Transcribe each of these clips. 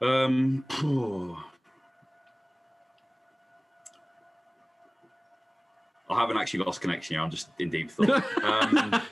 Um. I haven't actually lost connection here. I'm just in deep thought. Um,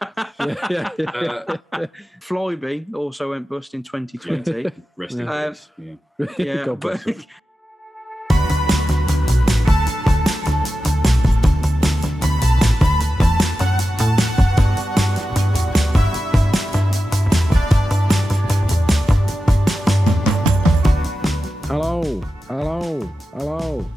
yeah, yeah, yeah. uh, Flybe also went bust in 2020. rest in Um, peace. Yeah. yeah, God bless him.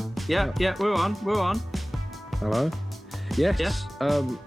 Hello. Yeah, yeah, we're on. We're on. hello. Yes. Yes. Um,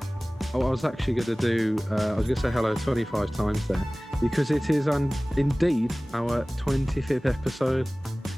oh, I was actually going to do. Uh, I was going to say hello 25 times there because it is um, indeed our 25th episode.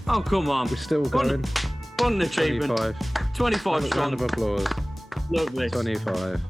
Oh, come on. We're still going. What an achievement. 25. 25 Round of applause. Lovely. 25. Up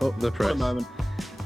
the What a press. moment.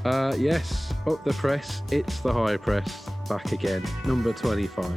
Uh, yes, up the press. It's the high press back again. Number 25.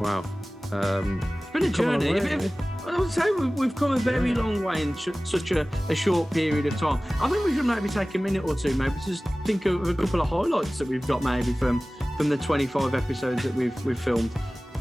Wow. Um, been a journey. way, If- if- I would say we've, we've come a very Yeah. long way in sh- such a, a short period of time. I think we should maybe take a minute or two, maybe just think of a couple of highlights that we've got maybe from from the 25 episodes that we've we've filmed.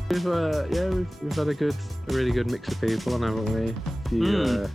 We've uh, yeah, we've, we've had a good, a really good mix of people, haven't we? A few, Mm. uh,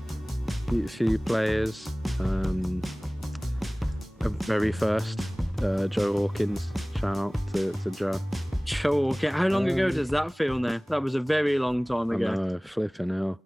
few, few players. Um, a very first, uh, Joe Hawkins. Shout out to, to Joe. Okay. How long ago Um, does that feel now? That was a very long time ago. know, flipping hell.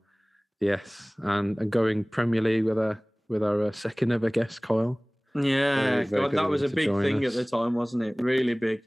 Yes, and, and going Premier League with our with our uh, second ever guest, Kyle. Yeah, God, that was a big thing us. at the time, wasn't it? Really big.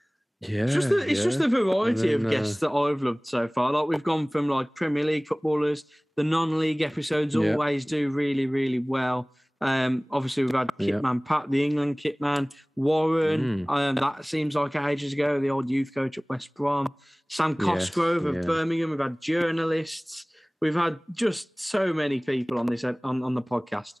Yeah, It's just the, it's just the variety And of then, uh, guests that I've loved so far. Like we've gone from like Premier League footballers, the non-league episodes Yeah. always do really, really well. Um, obviously we've had. Kitman Pat, the England Kitman, Warren. Mm. Um, that seems like ages ago. The old youth coach at West Brom, Sam Yes, Cosgrove of yeah. Birmingham. We've had journalists. We've had just so many people on this on, on the podcast.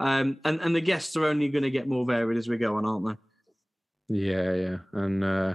Um, and and the guests are only going to get more varied as we go on, aren't they? Yeah, yeah, and uh,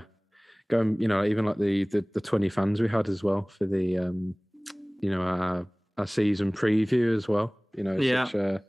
going, you know, even like the, the the twenty fans we had as well for the, um, you know, our, our season preview as well. You know, Yeah. such a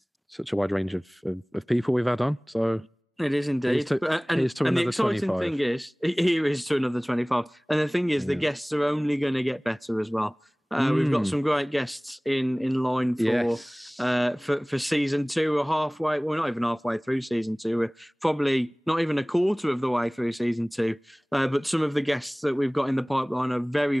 such a wide range of, of, of people we've had on. So It is indeed. to- But- and and the exciting 25. thing is, here is to another 25. And the thing is, the guests are only going to get better as well. Uh, We've got Mm. some great guests in, in line for, yes, uh, for for season two. We're halfway, well, not even halfway through season two. We're probably not even a quarter of the way through season two. Uh, but some of the guests that we've got in the pipeline are very,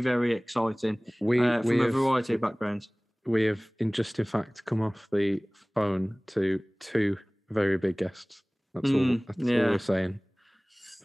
very exciting we uh, we from a have, variety of backgrounds. We have in just in fact come off the phone to two very big guests. That's all. Mm, That's yeah. all we're saying.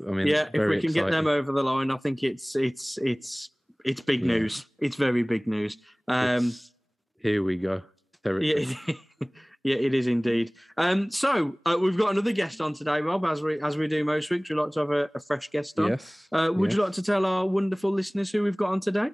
I mean, yeah, if we can get them over the line, I think it's it's it's it's big Yeah. news. It's very big news. Um, It's- here we go. Territory. Yeah, yeah, it is indeed. Um, so uh, we've got another guest on today, Rob. As we as we do most weeks, we like to have a, a fresh guest on. Yes. Uh, would you like to tell our wonderful listeners who we've got on today?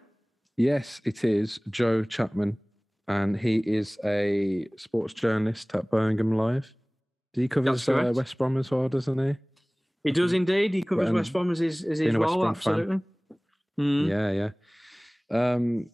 Yes, it is Joe Chapman, and he is a sports journalist at Birmingham Live. He cover uh. West Brom as well, doesn't he? He does indeed. He covers Um, West Brom as his, as his being a West role. Absolutely. Mm. Yeah, yeah. Um,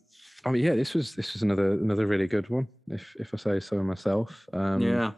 I mean, yeah, this was this was another another really good one, if if I say so myself. Um, yeah.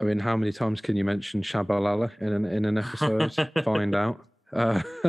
I mean, how many times can you mention Tshabalala in an in an episode? Find out. Uh,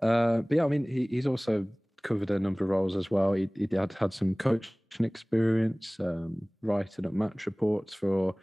uh, but yeah, I mean, he, he's also covered a number of roles as well. He, he had had some coaching experience, um, writing up match reports for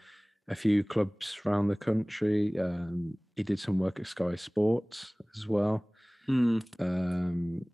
a few clubs around the country. Um, he did some work at Sky Sports as well. Mm. Um,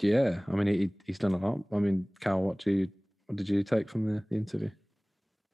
yeah, I mean, he, he's done a lot. I mean, Cal, what do you what did you take from the, the interview?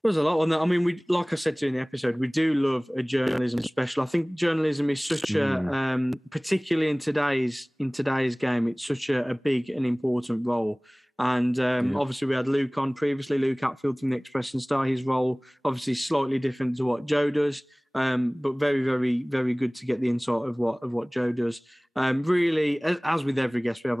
There's a lot on that. I mean, we like I said to you in the episode, we do love a journalism special. I think journalism is such a, Mm. um, particularly in today's in today's game, it's such a, a big and important role. And um, Yeah. obviously, we had Luke on previously, Luke Hatfield from the Express and Star. His role obviously slightly different to what Joe does, um, but very, very, very good to get the insight of what of what Joe does. Um, really, as, as with every guest we have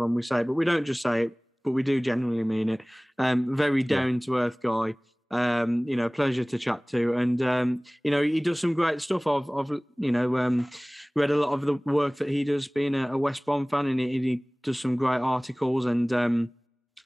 on, we say, but we don't just say it, but we do genuinely mean it. Um, very down to earth guy um, you know, pleasure to chat to. And, um, you know, he does some great stuff. I've, I've you know, um, read a lot of the work that he does being a, a West Brom fan and he, he does some great articles and, um,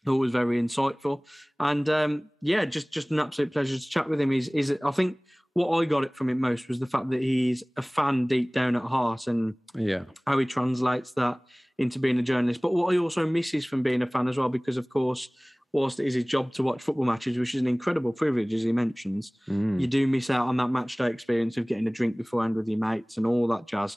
always very insightful. And, um, yeah, just, just an absolute pleasure to chat with him. He's, he's, I think what I got it from it most was the fact that he's a fan deep down at heart and Yeah. how he translates that into being a journalist. But what he also misses from being a fan as well, because of course, whilst it is his job to watch football matches, which is an incredible privilege, as he mentions, Mm. you do miss out on that match day experience of getting a drink beforehand with your mates and all that jazz.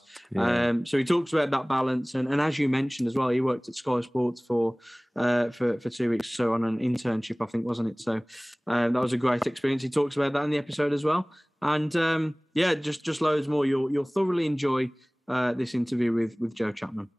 Yeah. Um, so he talks about that balance, and, and as you mentioned as well, he worked at Sky Sports for uh, for for two weeks, so on an internship, I think, wasn't it? So um, that was a great experience. He talks about that in the episode as well, and um, yeah, just just loads more. You'll you'll thoroughly enjoy uh, this interview with with Joe Chapman.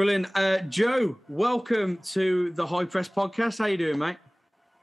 Brilliant, uh, Joe. Welcome to the High Press Podcast. How you doing, mate?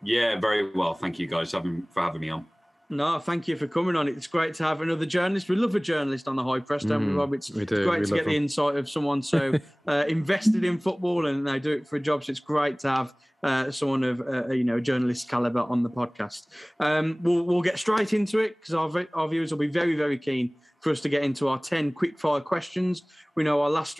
Yeah, very well. Thank you guys having, for having me on. No, thank you for coming on. It's great to have another journalist. We love a journalist on the high press, don't we, Mm, Rob? It's we do. great We to love get the insight of someone so uh, invested in football and they do it for a job. So it's great to have uh, someone of uh, you know journalist caliber on the podcast. Um, we'll we'll get straight into it because our our viewers will be very very keen for us to get into our ten quick fire questions. We know our last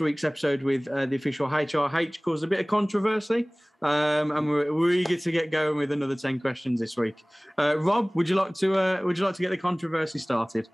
week's episode with uh, the official HRH caused a bit of controversy, um, and we're, we're eager to get going with another ten questions this week. Uh, Rob, would you like to uh, would you like to get the controversy started?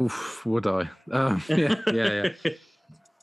Oof, would I? Um, yeah, yeah, yeah.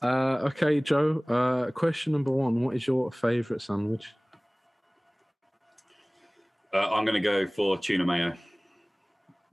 Uh, okay, Joe. Uh, question number one: What is your favourite sandwich? Uh, I'm going to go for tuna mayo.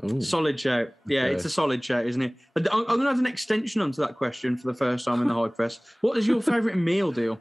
Ooh. Solid shout. Yeah, Okay. it's a solid shout, isn't it? I'm I'm going to have an extension onto that question for the first time in the high press. What is your favourite meal deal?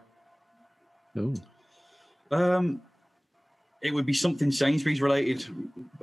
Ooh. Um, it would be something Sainsbury's related,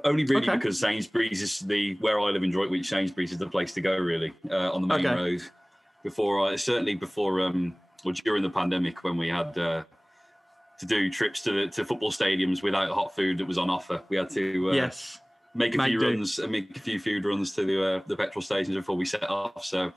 only really Okay. because Sainsbury's is the where I live in Droitwich. Sainsbury's is the place to go really uh, on the main Okay. road. Before I certainly before um well during the pandemic when we had uh, to do trips to to football stadiums without hot food that was on offer, we had to uh, yes. Make a Make few do. runs and make a few food runs to the uh, the petrol stations before we set off. So,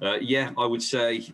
uh, yeah, I would say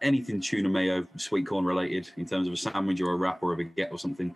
anything tuna mayo, sweet corn related in terms of a sandwich or a wrap or a baguette or something.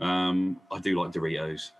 Um, I do like Doritos.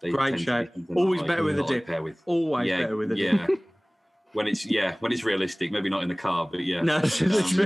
They Great tend to be shout. something Always that better with a dip. Pair with. Always yeah, better with a yeah. when it's yeah, when it's realistic, maybe not in the car, but yeah. No, Um,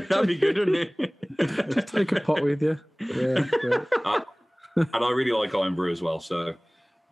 that'd be good, wouldn't it? Take a pot with you. Yeah. yeah. and I really like Irn-Bru as well. So,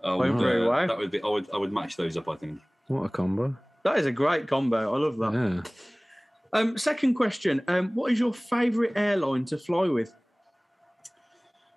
I would, Iron uh, wow. that would be I would I would match those up. I think. What a combo. that is a great combo. I love that. Yeah. Um, second question. Um, what is your favourite airline to fly with?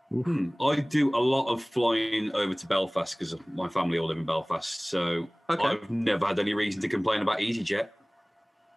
Hmm. I do a lot of flying over to Belfast because my family all live in Belfast. So Okay. I've never had any reason to complain about EasyJet.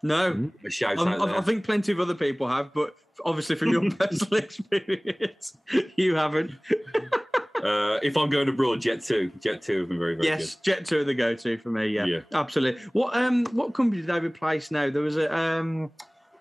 No. Mm. A shout I'm- out I, there. I think plenty of other people have, but obviously from your personal experience, you haven't. uh, if I'm going abroad, Jet2, Jet Two have been very very yes, Jet2 are the go-to for me. Yeah, Yeah. absolutely. What um what company did they replace now? There was a um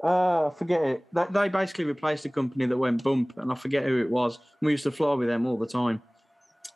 oh I forget it. They, they basically replaced a company that went bump, and I forget who it was. We used to fly with them all the time.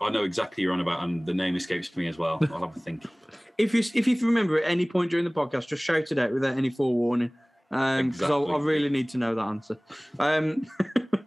I know exactly you're on about, and the name escapes me as well. I'll have a think. If you if you remember at any point during the podcast, just shout it out without any forewarning, because I, I really need to know that answer. Um,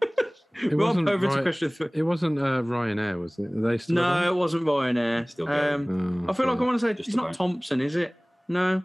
It Rob, wasn't over to right- question three. It wasn't uh, Ryanair, was it? Are they still No, around? it wasn't Ryanair. Still going. Um, Oh, I feel like I want to say Just it's not about. Thompson, is it? No,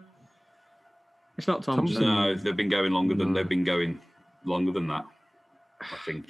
it's not Thompson. Thompson. No, they've been going longer than No. they've been going longer than that. I think.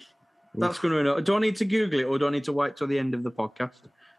That's going to. Do I need to Google it or do I need to wait till the end of the podcast?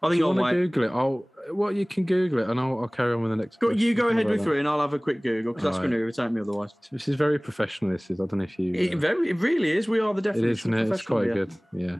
I Do think you I'll want to wait. Google it? I'll. Well, you can Google it, and I'll, I'll carry on with the next. Go, you go ahead with about three, and I'll have a quick Google because that's Alright. going to irritate me otherwise. This is very professional. This is. I don't know if you. It uh, very, it really is. We are the it definition is, isn't it? It's quite yeah. good. Yeah.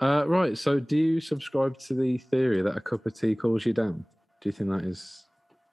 Uh, right. So, do you subscribe to the theory that a cup of tea cools you down? Do you think that is?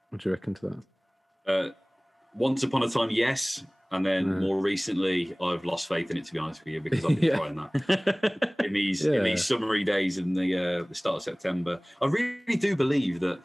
What do you reckon to that? Uh, once upon a time, yes, and then Yeah. more recently, I've lost faith in it. To be honest with you, because I've been Yeah. trying that. in these in these summery days in the uh, the start of September. I really do believe that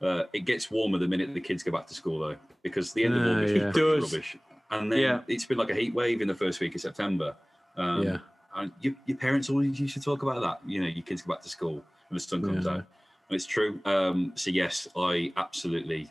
uh, it gets warmer the minute the kids go back to school, though, because the end of Ah, August yeah. was pretty Does. rubbish, and then Yeah. it's been like a heat wave in the first week of September. Um, yeah. and your, your parents always used to talk about that. You know, your kids go back to school and the sun comes Yeah. out. And it's true. Um, so yes, I absolutely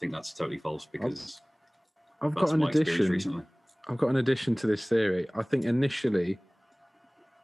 think that's totally false because I've that's got an addition. I've got an addition to this theory. I think initially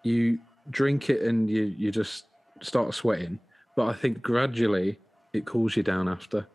you drink it and you, you just start sweating, but I think gradually it cools you down after.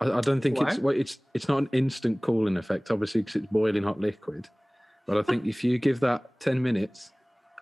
I, I don't think it's well, it's it's not an instant cooling effect, obviously, because it's boiling hot liquid. but I think if you give that 10 minutes,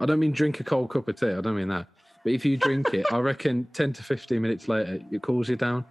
I don't mean drink a cold cup of tea, I don't mean that. But if you drink it, I reckon 10 to 15 minutes later, it cools you down.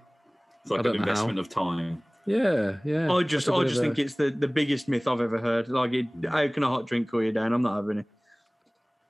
It's like an don't how. investment of time. Yeah, yeah. I just, I just of a- think it's the, the biggest myth I've ever heard. Like, it, how can a hot drink cool you down? I'm not having it.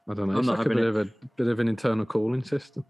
I don't know. I'm It's not like a having bit of a bit of an internal cooling system.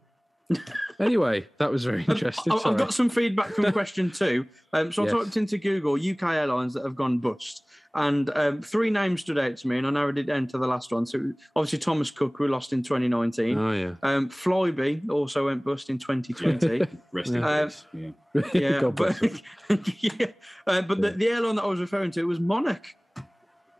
anyway, that was very interesting. I- I've got some feedback from question two. Um, so I Yes. typed into Google UK airlines that have gone bust, and um, three names stood out to me, and I narrowed it down to the last one. So obviously Thomas Cook, who lost in 2019. Oh yeah. Um, Flybe also went bust in 2020. Rest in Yeah. peace. Yeah. yeah, God but, bless him. yeah, uh, but The, the airline that I was referring to was Monarch,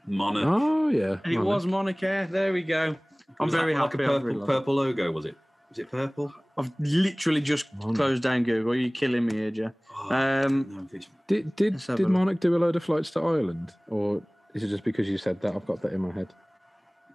Monarch. Oh yeah. and it Monarch. was Monarch Air. There we go. I'm Was that very like happy. a I've purple, purple logo, was it? Was it purple? I've literally just Monarch. closed down Google. Are You're killing me here, Joe. Oh, Um, no, Did did did a look. Monarch do a load of flights to Ireland, or is it just because you said that I've got that in my head?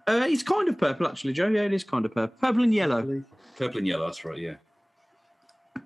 uh, it's kind of purple, actually, Joe. Yeah, it is kind of purple. Purple and yellow. purple and yellow, that's right, yeah.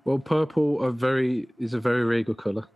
Well, purple are very is a very regal colour.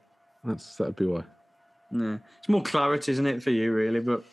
That's that'd be why. Yeah. It's more clarity, isn't it, for you, really? But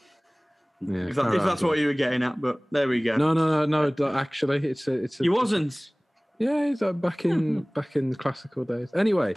Yeah. if, that, if that's what you were getting at, but there we go. No, no, no, no. Actually, it's a it's a. you wasn't. Yeah, it's uh, back in back in the classical days. Anyway,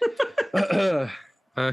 uh,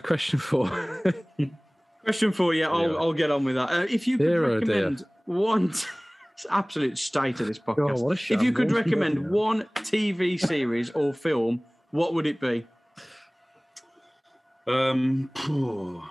question four. Question for you. I'll, Yeah. I'll get on with that. Uh, if you could Dear, oh dear. recommend one, t- it's absolute state of this podcast. what a if you could recommend Yeah. one TV series or film, what would it be? Um, phew.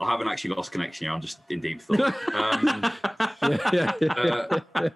I haven't actually lost connection here. I'm just in deep thought. Um, yeah, yeah, yeah. uh,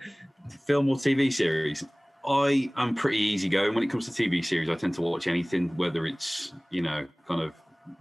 film or TV series? I am pretty easygoing when it comes to TV series. I tend to watch anything, whether it's you know kind of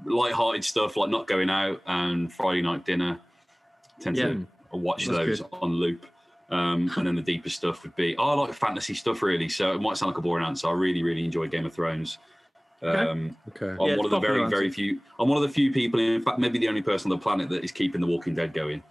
light-hearted stuff like not going out and Friday night dinner. tend Yeah. to watch That's those good. on loop. Um, and then the deeper stuff would be, oh, I like fantasy stuff really. So it might sound like a boring answer. I really, really enjoy Game of Thrones. Um, Okay. I'm Yeah, one of the popular very, answer. very few. I'm one of the few people, in fact, maybe the only person on the planet that is keeping The Walking Dead going.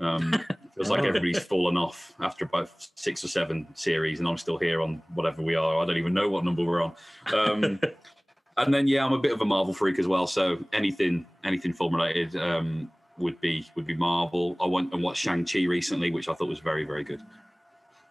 Um, feels like everybody's fallen off after about six or seven series, and I'm still here on whatever we are. I don't even know what number we're on. Um, and then, yeah, I'm a bit of a Marvel freak as well. So anything, anything film related um, would be would be Marvel. I went and watched Shang Chi recently, which I thought was very, very good.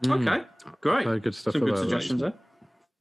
Mm, Okay, great. Very good stuff. Some good suggestions there.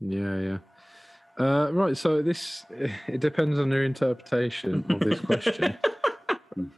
Yeah, yeah. Uh, right. So this it depends on your interpretation of this question.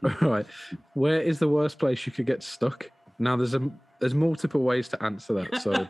right. Where is the worst place you could get stuck? Now there's a there's multiple ways to answer that. So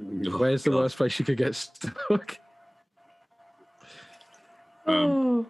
Oh, where's the God. worst place you could get stuck? Um,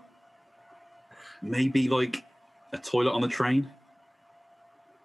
maybe like a toilet on the train.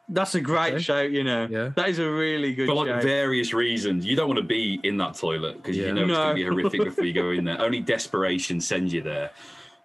That's a great Okay. shout, you know. Yeah. That is a really good for like shout. various reasons. You don't want to be in that toilet because Yeah. you know it's going to be horrific before you go in there. Only desperation sends you there.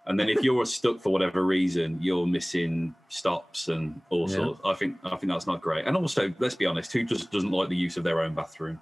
And then if you're stuck for whatever reason, you're missing stops and all Yeah. sorts. I think I think that's not great. And also, let's be honest, who just doesn't like the use of their own bathroom?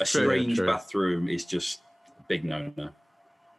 A True, strange true. bathroom is just a big no-no.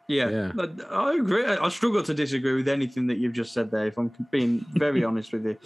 Yeah, Yeah. but I agree. I I struggle to disagree with anything that you've just said there. If I'm being very honest with you,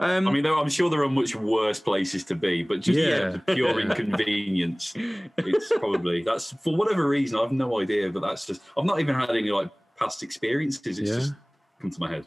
um, I mean, I'm sure there are much worse places to be, but just Yeah. yeah. pure inconvenience. It's probably that's for whatever reason. I have no idea, but that's just I've not even had any like past experiences. It's Yeah. just come to my head.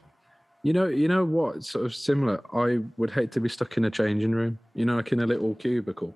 You know, you know what? Sort of similar. I would hate to be stuck in a changing room. You know, like in a little cubicle.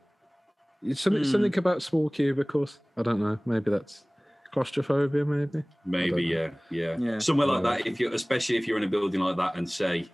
It's something Hmm. something about small cubicles. I don't know. Maybe that's claustrophobia. Maybe. Maybe, yeah, yeah, Yeah. Somewhere like that. If you're, especially if you're in a building like that, and say,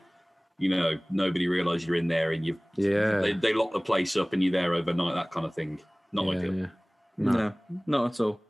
you know, nobody realizes you're in there, and you've Yeah. they, they lock the place up, and you're there overnight. That kind of thing. Not yeah, ideal. yeah. no. No. not at all.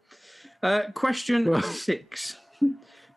Uh, question Well- six: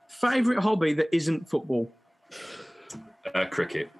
Favorite hobby that isn't football? Uh, cricket.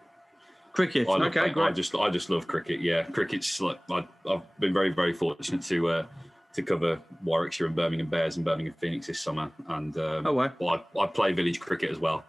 Cricket. I love, okay, I, I just I just love cricket. Yeah, cricket's like I, I've been very very fortunate to uh, to cover Warwickshire and Birmingham Bears and Birmingham Phoenix this summer, and um, Oh, wow. well, I, I play village cricket as well,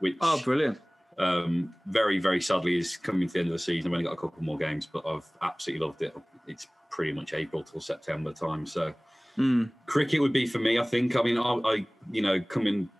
which Oh, brilliant. Um, very very sadly is coming to the end of the season. I've only got a couple more games, but I've absolutely loved it. It's pretty much April till September time, so Mm. cricket would be for me. I think. I mean, I, I you know coming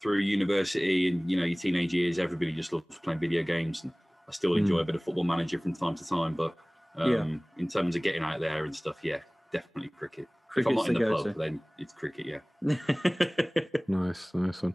through university and you know your teenage years, everybody just loves playing video games, and I still enjoy a bit of Football Manager from time to time. But um, Yeah. in terms of getting out there and stuff, yeah, definitely cricket. if I'm not in the club, then it's cricket. Yeah. Nice, nice one.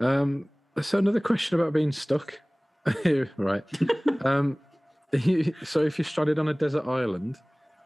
Um, So another question about being stuck. right. um, so if you're stranded on a desert island,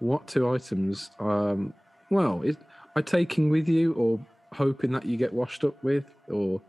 what two items, um, well, is, are taking with you or hoping that you get washed up with? Or,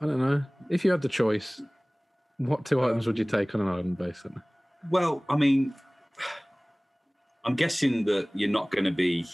I don't know. If you had the choice, what two items would you take on an island, basically? Well, I mean, I'm guessing that you're not going to be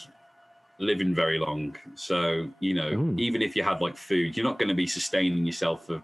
living very long. So, you know, Ooh. even if you had like food, you're not going to be sustaining yourself for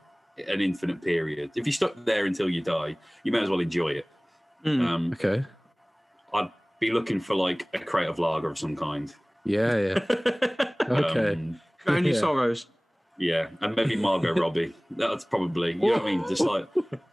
an infinite period. If you're stuck there until you die, you may as well enjoy it. Mm. Um, Okay. I'd be looking for like a crate of lager of some kind. Yeah, yeah. Okay. Um, Only Yeah. sorrows. yeah, and maybe Margot Robbie. That's probably, you know what I mean? Just like,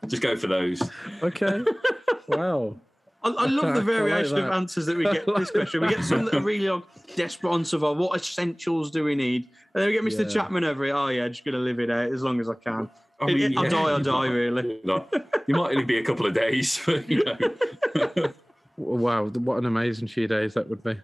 just go for those. okay. Wow. I, I love I the like variation of answers that we get to this question. We get some that are really like desperate on survival. What essentials do we need? And then we get Mr. Yeah. Chapman over it. Oh yeah, just gonna live it out as long as I can. I It- I'll die, I'll die, might- really. You might only be a couple of days, but you know. Wow. What an amazing few days that would be.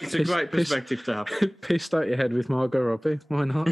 It's a Piss- great piss- perspective to have. Pissed out your head with Margot Robbie. Why not?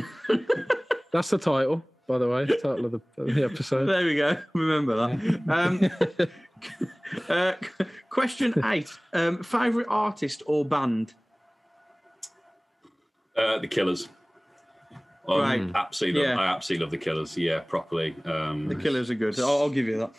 That's the title, by the way. Title of the, of the episode. There we go. Remember that. Um, uh, question eight: um, Favorite artist or band? Uh, the Killers. I Right. absolutely, love, Yeah. I absolutely love the Killers. Yeah, properly. Um, The Killers are good. I'll, I'll give you that.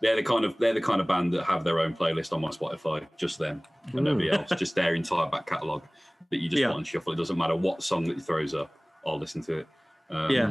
they're the kind of they're the kind of band that have their own playlist on my Spotify, just them and nobody else, just their entire back catalogue that you just Yeah. want and shuffle. It doesn't matter what song that throws up, I'll listen to it. Um, Yeah.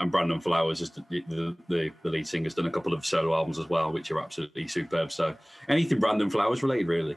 And Brandon Flowers is the, the, the, the lead singer, has done a couple of solo albums as well, which are absolutely superb. So anything Brandon Flowers related, really.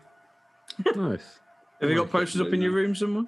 Nice. Have you got posters up in your room somewhere?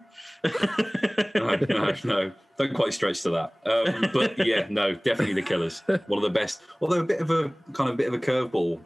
no, no, no. Don't quite stretch to that. Um, but yeah, no, definitely the Killers. One of the best. Although a bit of a kind of a bit of a curveball.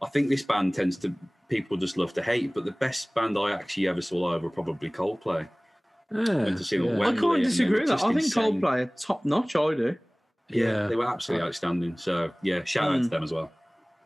I think this band tends to people just love to hate, but the best band I actually ever saw live were probably Coldplay. Yeah, Went to see yeah. I can't disagree with that. I think insane. Coldplay are top notch. I do. Yeah. they were absolutely outstanding. So yeah, shout out Mm. to them as well.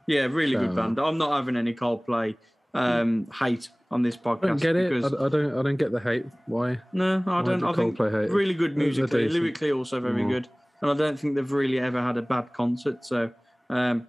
Yeah, really good So- band. I'm not having any Coldplay um, hate on this podcast. I don't get it. I, I don't. I don't get the hate. Why? no, I why don't. do I think Coldplay hate? really good musically, lyrically also very Mm. good, and I don't think they've really ever had a bad concert. So um,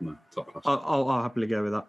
No, top class. I'll, I'll, I'll happily go with that.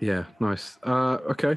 Yeah, nice. Uh, okay,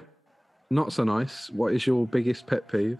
not so nice. What is your biggest pet peeve?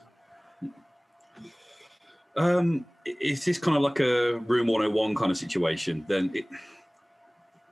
Um, is this kind of like a room 101 kind of situation? Then it,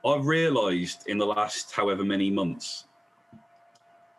I've realised in the last however many months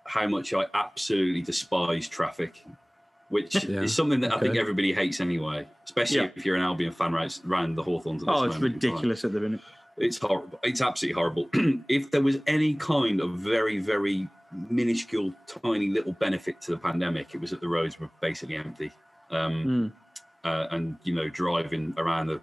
how much I absolutely despise traffic, which Yeah, is something that I think everybody hates anyway, especially Yeah. if you're an Albion fan right around the Hawthorns. at this Oh, it's moment in time. ridiculous at the minute. It's horrible. It's absolutely horrible. if there was any kind of very, very minuscule, tiny little benefit to the pandemic, it was that the roads were basically empty. Um, Mm. uh, and you know, driving around the,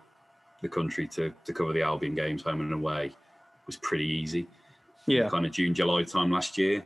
the country to, to cover the Albion games home and away was pretty easy. Yeah, Kind of June, July time last year.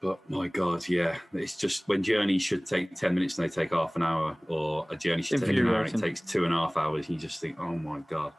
But my God, yeah, it's just when journeys should take 10 minutes and they take half an hour, or a journey should take an hour and it takes two and a half hours, you just think, oh my God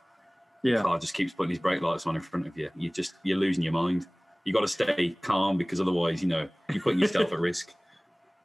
yeah. car just keeps putting his brake lights on in front of you. You just you're losing your mind. You got to stay calm because otherwise, you know, you're putting yourself at risk.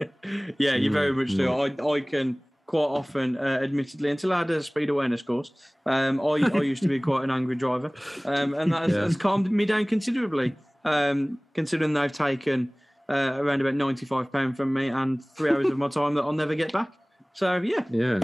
Yeah, you very Mm, much do. I, I can quite often, uh, admittedly, until I had a speed awareness course, um, I, I used to be quite an angry driver, um, and that has, Yeah. has calmed me down considerably. Um, considering they've taken uh, around about ninety-five pound from me and three hours of my time that I'll never get back. So yeah, Yeah,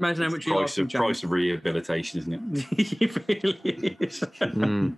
imagine how much you Price some of price of rehabilitation, isn't it? it really is. Mm.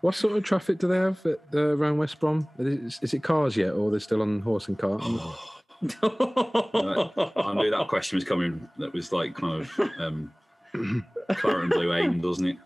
What sort of traffic do they have at, uh, around West Brom? Is, is it cars yet, or they're still on horse and cart? I knew that question was coming. That was like kind of um, Claret and Blue aim, doesn't it?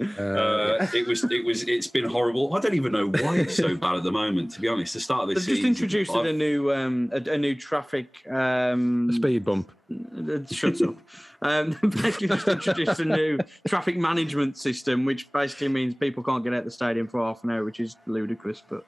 Uh, Uh, it was. It was. It's been horrible. I don't even know why it's so bad at the moment. To be honest, the start of They've just season, introduced I've- a new um, a, a new traffic um, a speed bump. Uh, Shut up. Um, basically, just introduced a new traffic management system, which basically means people can't get out of the stadium for half an hour, which is ludicrous. But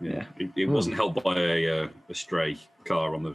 Yeah, it, it wasn't helped by a, uh, a stray car on the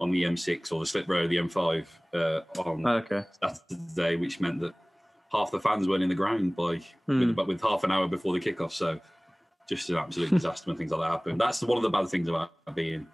on the M6 or the slip road, of the M5 uh, on okay, Saturday, which meant that half the fans weren't in the ground by Hmm. with, with half an hour before the kickoff. So just an absolute disaster when things like that happen. That's one of the bad things about being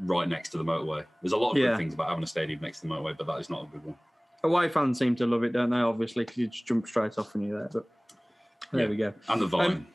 right next to the motorway. There's a lot of Yeah. good things about having a stadium next to the motorway, but that is not a good one. Away fans seem to love it, don't they? Obviously, because you just jump straight off when you're there. But there Yeah. we go. And the vine. Um,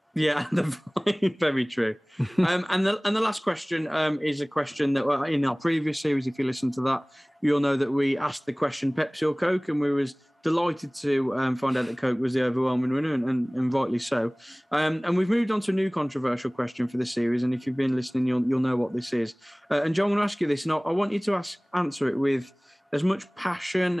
Yeah, the vine, very true. um, and the and the last question um, is a question that in our previous series, if you listen to that, you'll know that we asked the question Pepsi or Coke, and we was delighted to um, find out that Coke was the overwhelming winner, and, and, and rightly so. Um, and we've moved on to a new controversial question for this series, and if you've been listening, you'll you'll know what this is. Uh, and John, I'm going to ask you this, and I, I want you to ask answer it with as much passion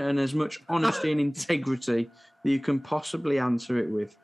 and as much honesty and integrity that you can possibly answer it with.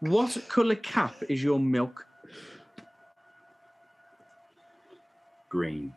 What colour cap is your milk? Green.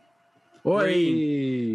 Oi,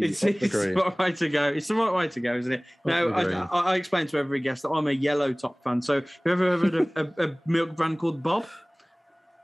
It's, the it's the right way to go. It's the right way to go, isn't it? Now, I, green. I, I explained to every guest that I'm a yellow top fan. So, have you ever heard of a, a, a milk brand called Bob?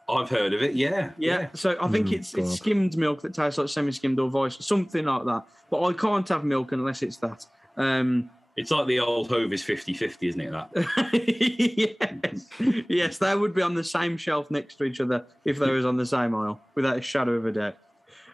I've heard of it. Yeah. Yeah. So I think Mm, it's it's skimmed milk that tastes like semi-skimmed or vice, something like that. But I can't have milk unless it's that. Um, It's like the old Hovis 50-50, isn't it? That. yes, yes, they would be on the same shelf next to each other if they was on the same aisle, without a shadow of a doubt.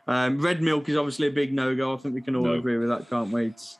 Um, red milk is obviously a big no-go. I think we can all No. agree with that, can't we? It's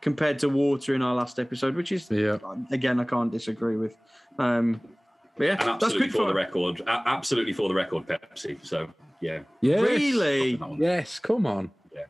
compared to water in our last episode, which is Yeah. again I can't disagree with. Um, but yeah, And that's absolutely good for for the record. a- absolutely for the record, Pepsi. So yeah. Yes. Really? Yes, come on. Yeah.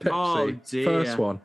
Pepsi. Oh, dear. First one.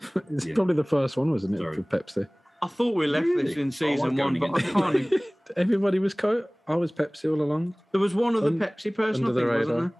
it's Yeah. probably the first one, wasn't it, Sorry. for Pepsi? I thought we left this in season like one, going but I can't. Everybody was Coke. I was Pepsi all along. There was one other Un- Pepsi person, I under think, the wasn't radar. there?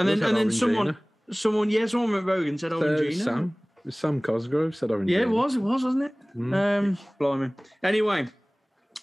And then, and then someone, someone, yeah, someone went rogue and said So it was Orangina. Sam. It was Sam Cosgrove said Orangina. Yeah, it was, it was, wasn't it? Mm. Um, blimey. Anyway,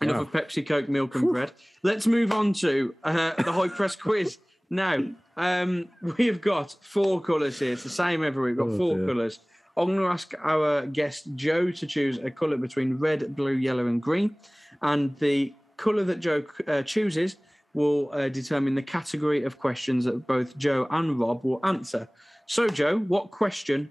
enough Wow. of Pepsi, Coke, milk, and bread. Let's move on to uh, the high press quiz. Now, um, we've got four colours here. It's the same every week. We've got Oh, four colours. I'm going to ask our guest Joe to choose a colour between red, blue, yellow, and green. And the colour that Joe uh, chooses will uh, determine the category of questions that both Joe and Rob will answer. So, Joe, what question,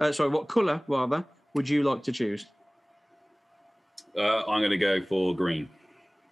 uh, sorry, what colour, rather, would you like to choose? Uh, I'm going to go for green.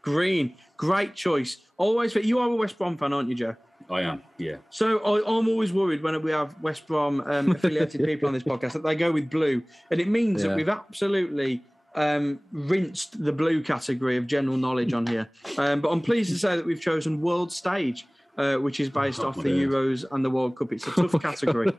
Green, great choice. Always, but you are a West Brom fan, aren't you, Joe? I am. Yeah. So I, I'm always worried when we have West Brom um, affiliated people on this podcast that they go with blue, and it means that we've absolutely um, rinsed the blue category of general knowledge on here. Um, but I'm pleased to say that we've chosen World Stage, uh, which is based Oh, off the. Euros and the World Cup. It's a tough category.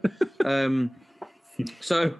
um, so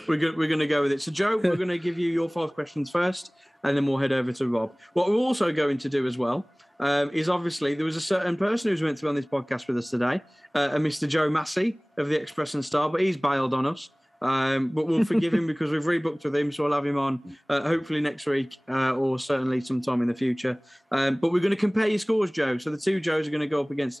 we're go- we're going to go with it. So Joe, we're going to give you your five questions first, and then we'll head over to Rob. What we're also going to do as well um, is obviously there was a certain person who's meant to be on this podcast with us today, uh, a Mr. Joe Massey of the Express and Star, but he's bailed on us. Um, but we'll forgive him because we've rebooked with him, so we'll have him on uh, hopefully next week uh, or certainly sometime in the future. Um, but we're going to compare your scores, Joe. So the two Joes are going to go up against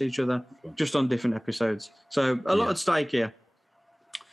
each other just on different episodes. So a lot Yeah. at stake here.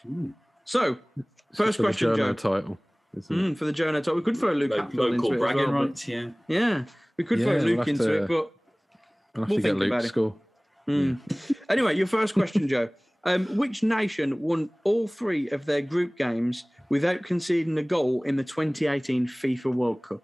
Hmm. So, first For the question, Joe. journo title. isn't it? Mm, for the Joe title, We could throw Luke Lo- Hatfield into it as bragging well, but- rights. Yeah. Yeah, we could Yeah, throw we'll Luke into to- it, but I'll have We'll to think about Luke's it. score. Mm. Anyway, your first question, Joe. Um, which nation won all three of their group games without conceding a goal in the 2018 FIFA World Cup?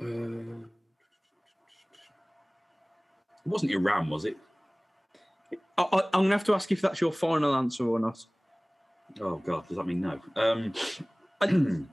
Uh, it wasn't Iran, was it? I, I'm going to have to ask if that's your final answer or not. Oh God, does that mean no? Um,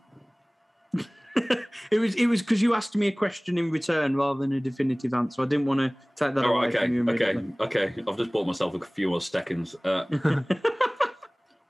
It was it was because you asked me a question in return rather than a definitive answer. I didn't want to take that oh, away okay, from you okay, okay. I've just bought myself a few more seconds. Uh,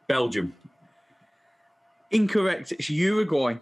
Belgium. Incorrect. It's Uruguay.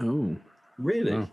Oh, Really? Wow.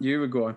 Uruguay.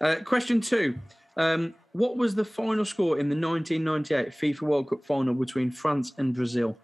Uh, question two. Um, what was the final score in the 1998 FIFA World Cup final between France and Brazil?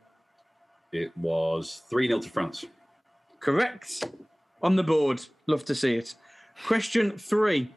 It was three 0 to France. Correct. On the board. Love to see it. Question three.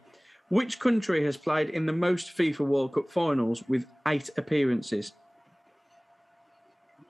Which country has played in the most FIFA World Cup finals with eight appearances?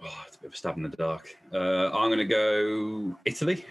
Oh, it's a bit of a stab in the dark. Uh, I'm going to go Italy.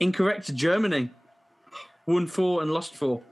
Incorrect. Germany. Won four and lost four.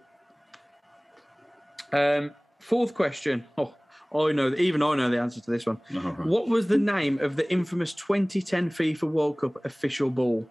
Um, fourth question. Oh, I know. Even I know the answer to this one. Right. What was the name of the infamous 2010 FIFA World Cup official ball?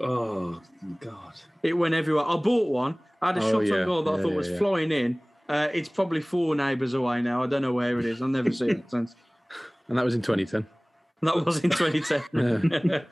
Oh God. It went everywhere. I bought one. I had a Oh, shot yeah. on goal that I thought yeah, was yeah. flying in, Uh, it's probably four neighbours away now. I don't know where it is. I've never seen it since. And that was in 2010. That was in 2010.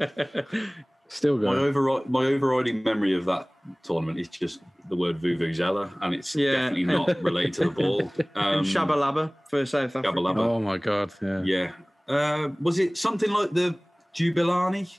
Still My, going. overri- my overriding memory of that tournament is just the word Vuvuzela, and it's Yeah. definitely not related to the ball. Um, and Shabalaba for South Africa. Shabalaba. Oh my god. Yeah. Yeah. Uh, was it something like the Jubilani?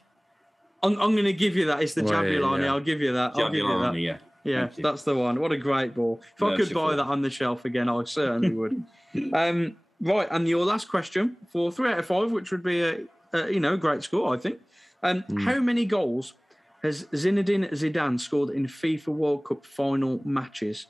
I'm, I'm going to give you that. It's the Well, Jabulani. yeah. I'll give you that. I'll give you that. Yeah. Yeah, that's the one. What a great ball. If I could buy that on the shelf again, I certainly would. um, right, and your last question for three out of five, which would be a, a you know great score, I think. Um, How many goals has Zinedine Zidane scored in FIFA World Cup final matches?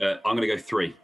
Uh, I'm going to go three.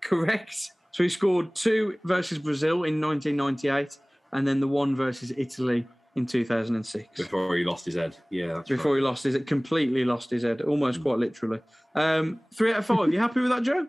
Correct. So he scored two versus Brazil in 1998, and then the one versus Italy in 2006. before he lost his head. Yeah, Before right. he lost his, completely lost his head, almost quite literally. Um, three out of five. You happy with that, Joe?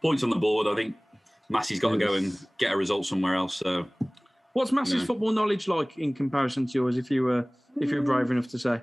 points on the board. I think Massey's got to go and get a result somewhere else. So What's Massey's Yeah. football knowledge like in comparison to yours? If you were, if you're brave enough to say,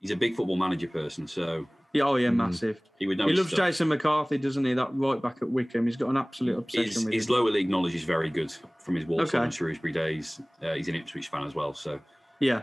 he's a big football manager person, so yeah, oh yeah, massive. he would know. He his loves stuff. Jason McCarthy, doesn't he? That right back at Wycombe. He's got an absolute obsession His, with his him. lower league knowledge is very good from his Walsall Okay. and Shrewsbury days. Uh, he's an Ipswich fan as well, so Yeah,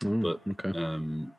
Mm, but okay. um,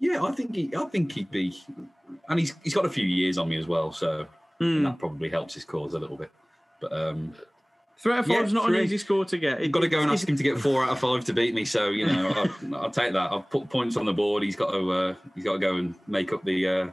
yeah, I think he, I think he'd be, and he's he's got a few years on me as well, so Hmm. that probably helps his cause a little bit. But um, three out of Yeah, is not three. an easy score to get. I've got to go and ask him to get four out of five to beat me. So you know, I'll, I'll take that. I've put points on the board. He's got to uh, he's got to go and make up the uh,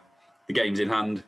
the games in hand.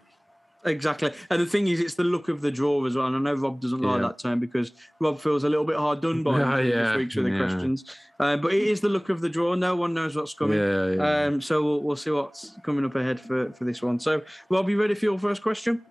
Exactly. And the thing is, it's the look of the draw as well. And I know Rob doesn't like that term because Rob feels a little bit hard done by Yeah, him yeah, this week's with the questions. Uh, but it is the look of the draw. No one knows what's coming. Yeah, yeah. Um, so we'll, we'll see what's coming up ahead for, for this one. So, Rob, you ready for your first question?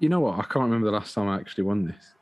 you know what? I can't remember the last time I actually won this.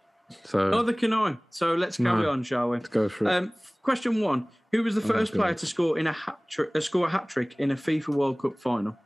So Neither can I. So let's carry No. on, shall we? let's go it. Um, question one: Who was the first player to score in a hat trick, uh, score a hat trick in a FIFA World Cup final?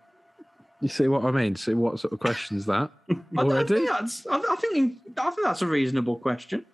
you see what I mean? See what sort of questions that I, I already? think that's. I, I think. I think that's a reasonable question.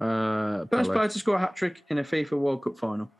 Uh, First player to score a hat trick in a FIFA World Cup final.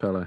Pele.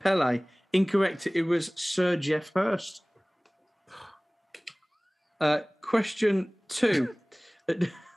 Pele. Incorrect. It was Sir Geoff Hurst. Uh, question two.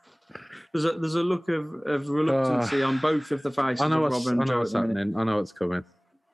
there's a there's a look of, of reluctancy on both of the faces I know of what's, Rob I know Joe what's at the minute. happening. I know what's coming.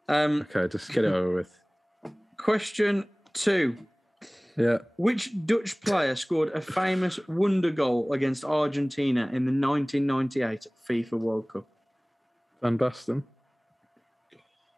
Um, Okay, just get it over with. question two. Yeah. Which Dutch player scored a famous wonder goal against Argentina in the 1998 FIFA World Cup? Van Basten.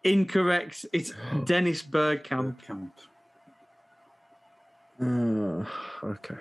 Incorrect. It's Dennis Bergkamp. Camp. Uh, okay.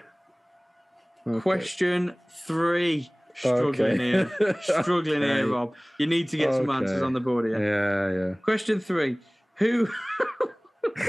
Okay. Question three. Struggling Okay. here. Struggling here, Rob. You need to get some answers on the board here. Yeah, yeah. Question three. Who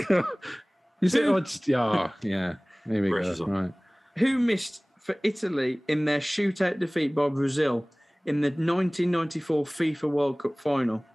yeah. You see, Who- oh, it's, yeah, yeah. Here we go. Right. who missed for Italy in their shootout defeat by Brazil in the 1994 FIFA World Cup final?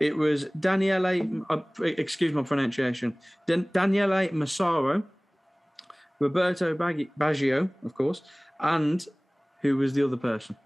It was Daniele, uh, excuse my pronunciation, Dan- Daniele Massaro, Roberto Baggi- Baggio, of course, and who was the other person?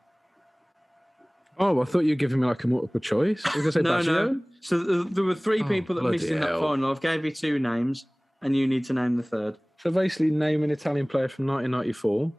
Oh, I thought you were giving me like a multiple choice. I was say No, Baggio. no. So th- there were three Oh, people that missed in that hell. final. I've gave you two names, and you need to name the third. So basically, name an Italian player from 1994.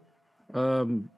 Um,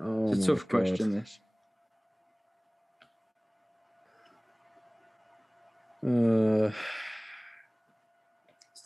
oh It's a tough God. question. This. Uh,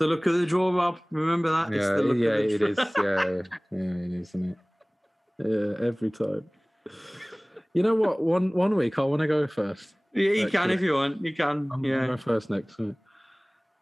the look of the draw, Rob. Remember that. it's yeah, the look yeah, of the it is. Yeah, yeah, it is, isn't it? Yeah, every time. You know what? One one week I want to go first. Yeah, you can if you want. You can. I'm yeah. go first next. week.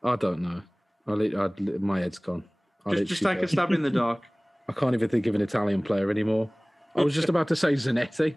I don't know. I li- my head's gone. I Just, just take a stab in the dark. I can't even think of an Italian player anymore. I was just about to say Zanetti.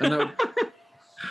And that,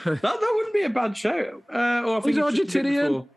That, that wouldn't be a bad show. Uh, or I think He's it's Argentinian.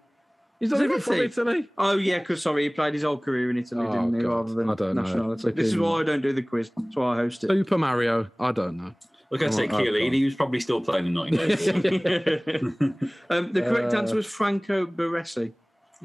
Before. he's not even from Zanetti? Italy. Oh yeah, because sorry, he played his whole career in Italy, Oh, didn't he? God. Rather than I don't know. nationality. This is why I don't do the quiz. That's why I host it. Super Mario. I don't know. Look, I say Oh, oh, Chiellini. God. He was probably still playing in 1994. um, the correct Uh, answer was Franco Baresi.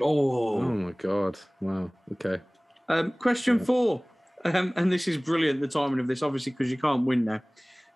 Oh oh, my god! Wow. Okay. Um, question four, um, and this is brilliant. The timing of this, obviously, because you can't win now.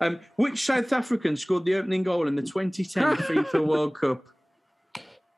Um, which South African scored the opening goal in the 2010 FIFA World Cup?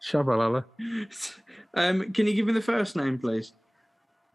Tshabalala. Um, can you give me the first name, please?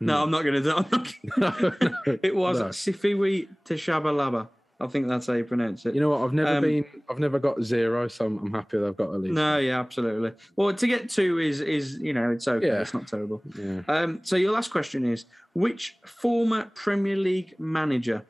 No, I'm not going to do it. It was No. Siphiwe Teshabalaba. I think that's how you pronounce it. You know what? I've never Um, been. I've never got zero, so I'm, I'm happy that I've got at least. no, yeah, absolutely. Well, to get two is is you know it's okay. Yeah. It's not terrible. Yeah. Um, so your last question is: Which former Premier League manager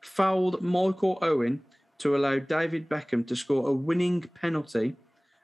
fouled Michael Owen to allow David Beckham to score a winning penalty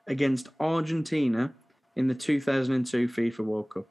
against Argentina in the 2002 FIFA World Cup?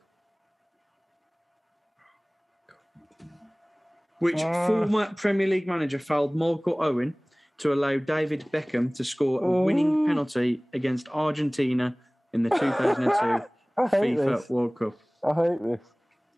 Which former Premier League manager fouled Michael Owen to allow David Beckham to score a winning penalty against Argentina in the 2002 FIFA this. World Cup? I hate this.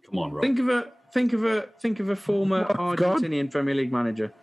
Come on, Rob. Think of a think of a think of a former Oh, God. Argentinian Premier League manager.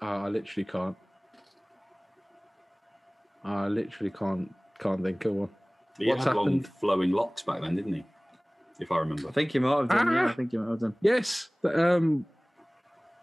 Ah, I literally can't. I literally can't. Can't think of one. he what's had long flowing locks back then, didn't he? If I remember. I think you might have done. Yeah, Ah. I think you might have done. Yes. th- Um.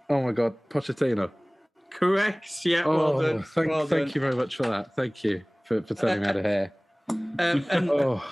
Oh my God, Pochettino. Correct. Yeah. Oh, well done. thank, well thank done. you very much for that. Thank you for, for telling me how to hair. Um, and, Oh,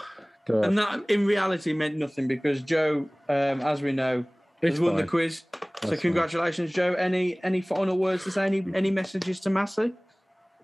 God. and that in reality meant nothing because Joe, um, as we know, has It's won the fine. quiz. So That's congratulations, Joe. Any any final words to say? Any any messages to Massey?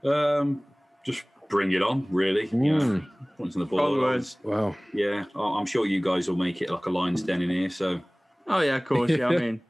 Um, just bring it on, really. You know, Mm. points on the board. words. Wow. Yeah, I- I'm sure you guys will make it like a lion's den in here. So Oh yeah, of course. Yeah, I mean,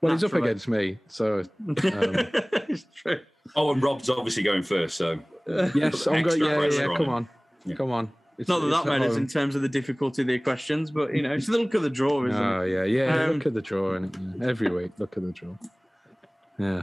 Well, he's up against me, so um, it's true. Oh, and Rob's obviously going first, so yes, I'm going. Yeah, yeah, yeah. on Come on, Yeah. come on. It's, Not that it's that matters home. in terms of the difficulty of the questions, but you know, it's the look of the draw, isn't Oh it? Oh yeah, yeah. Um, look at the draw, and every week, look at the draw. Yeah.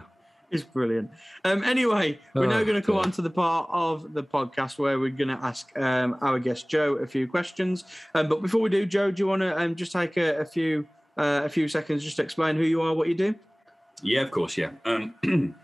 It's brilliant. Um, anyway, we're now Oh, going to come on to the part of the podcast where we're going to ask um, our guest Joe a few questions. Um, but before we do, Joe, do you want to um, just take a, a few uh, a few seconds just to explain who you are, what you do? yeah, of course, yeah. Um,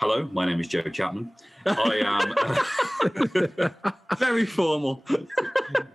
hello, my name is Joe Chapman. I am. Very formal.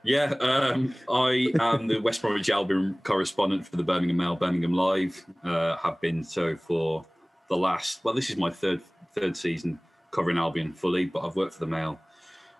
Yeah, um, I am the West Bromwich Albion correspondent for the Birmingham Mail, Birmingham Live. Uh, have been so for the last. Well, this is my third third season covering Albion fully, but I've worked for the Mail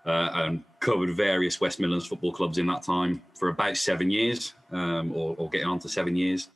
uh, and covered various West Midlands football clubs in that time for about seven years, um, or, or getting on to seven years.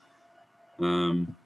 Um,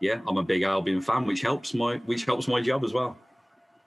yeah, I'm a big Albion fan, which helps my which helps my job as well.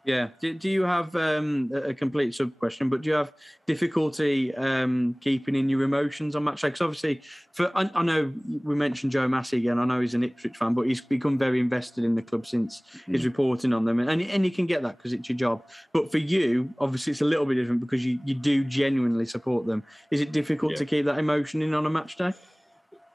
Yeah. Do, do you have um, a complete sub question? But do you have difficulty um, keeping in your emotions on match day? Because obviously, for I, I know we mentioned Joe Massey again. I know he's an Ipswich fan, but he's become very invested in the club since his reporting on them, and and, and you can get that because it's your job. But for you, obviously, it's a little bit different because you, you do genuinely support them. Is it difficult Yeah. to keep that emotion in on a match day?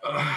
uh,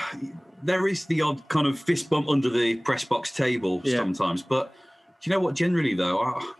there is the odd kind of fist bump under the press box table Yeah. sometimes. But you know what? Generally, though, I,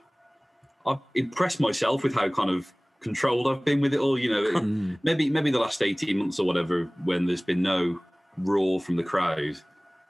I've impressed myself with how kind of controlled I've been with it all. You know, Mm. maybe maybe the last eighteen months or whatever, when there's been no roar from the crowd,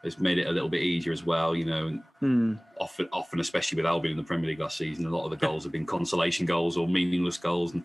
has made it a little bit easier as well. You know, and Hmm. often, often, especially with Albion in the Premier League last season, a lot of the goals have been consolation goals or meaningless goals. And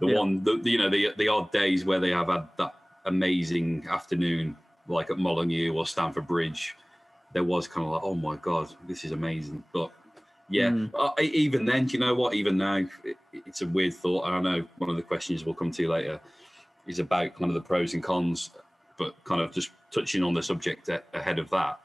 the Yeah. one, the, you know, the the odd days where they have had that amazing afternoon, like at Molineux or Stamford Bridge, there was kind of like, oh my god, this is amazing. But yeah, Mm. uh, even then, do you know what? Even now, it, it's a weird thought. And I know one of the questions we'll come to later is about kind of the pros and cons, but kind of just touching on the subject a- ahead of that.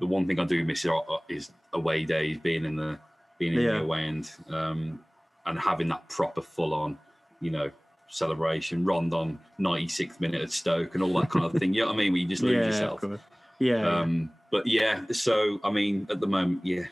The one thing I do miss are- is away days, being in the being in Yeah. the away end, um, and having that proper full on, you know, celebration. Rondon 96th minute at Stoke and all that kind of thing. You know what I mean? Where you just lose Yeah, yourself. Yeah. yeah. Um, but yeah, so I mean, at the moment, yeah,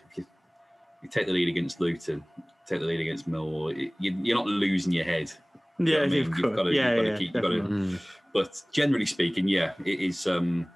you, you take the lead against Luton, take the lead against Millwall. it- You, you're not losing your head. you know yeah, I mean? of You've course. got to, yeah, you've got to yeah, keep, you've got to. Mm. But generally speaking, yeah, it is. Um,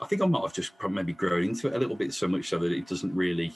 I think I might have just maybe grown into it a little bit so much so that it doesn't really.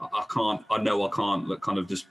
I, I can't. I know I can't. Like, kind of just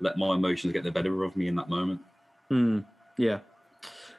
let my emotions get the better of me in that moment. Hmm. Yeah.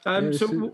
Um, Yeah, so,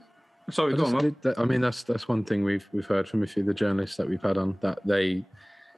is- sorry, I, go on. just Rob. I mean, that's that's one thing we've we've heard from a few of the journalists that we've had on that they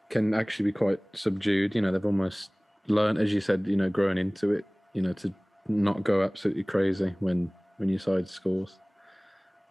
can actually be quite subdued. You know, they've almost learned, as you said, you know, growing into it. You know, to not go absolutely crazy when when your side scores.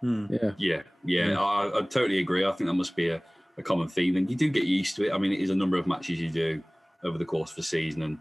Hmm. Yeah, Yeah, yeah, Yeah. I, I totally agree. I think that must be a, a common theme, and you do get used to it. I mean, it is a number of matches you do over the course of the season, and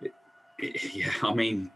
it, it, yeah, I mean,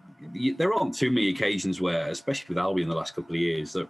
there aren't too many occasions where, especially with Albion in the last couple of years, that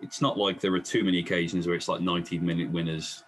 it's not like there are too many occasions where it's like 90 minute winners,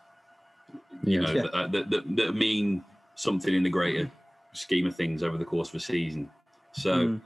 you know, Yeah. That, that, that, that mean something in the greater scheme of things over the course of a season. So, Mm.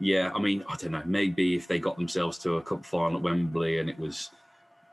yeah, I mean, I don't know. Maybe if they got themselves to a cup final at Wembley and it was,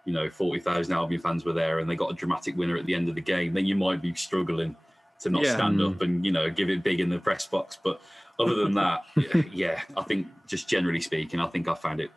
you know, 40,000 Albion fans were there and they got a dramatic winner at the end of the game, then you might be struggling to not Yeah. stand Mm. up and, you know, give it big in the press box. But other than that, yeah, I think just generally speaking, I think I found it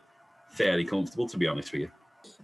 fairly comfortable, to be honest with you.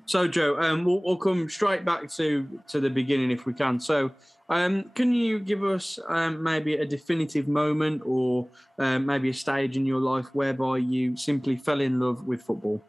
So, Joe, um, we'll, we'll come straight back to to the beginning if we can. So, um, can you give us um, maybe a definitive moment or um, maybe a stage in your life whereby you simply fell in love with football?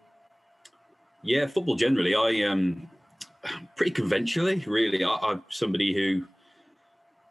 Yeah, football generally. I um pretty conventionally, really. I, I'm somebody who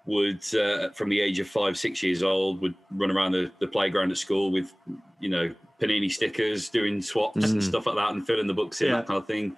would, uh, from the age of five, six years old, would run around the, the playground at school with, you know, panini stickers, doing swaps and Mm. stuff like that, and filling the books in Yeah. that kind of thing.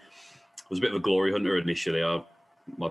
Was a bit of a glory hunter initially. I, my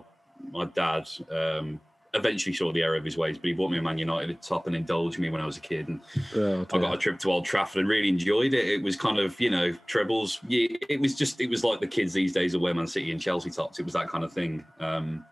my dad um, eventually saw the error of his ways, but he bought me a Man United top and indulged me when I was a kid, and Oh, I got a trip to Old Trafford and really enjoyed it. It was kind of, you know, trebles. Yeah, it was just, it was like the kids these days of wear Man City and Chelsea tops. It was that kind of thing. Um,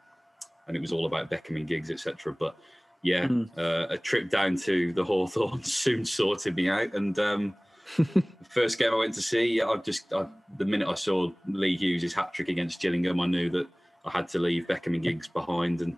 and it was all about Beckham and Giggs, etc. But yeah, Mm. uh, a trip down to the Hawthorns soon sorted me out. And um, first game I went to see, I just, I, the minute I saw Lee Hughes' hat trick against Gillingham, I knew that I had to leave Beckham and Giggs behind and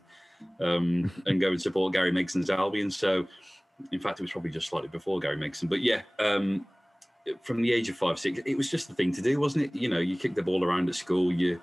um, and go and support Gary Megson's Albion. So, in fact, it was probably just slightly before Gary Megson. But yeah, um, from the age of five, six, it was just the thing to do, wasn't it? You know, you kick the ball around at school. You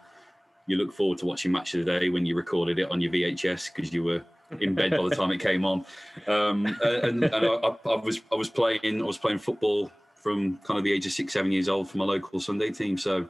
you look forward to watching Match of the Day when you recorded it on your VHS because you were in bed by the time it came on. Um, and and I, I, I was I was playing I was playing football from kind of the age of six seven years old for my local Sunday team. So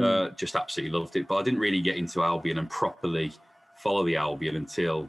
uh, just absolutely loved it. But I didn't really get into Albion and properly follow the Albion until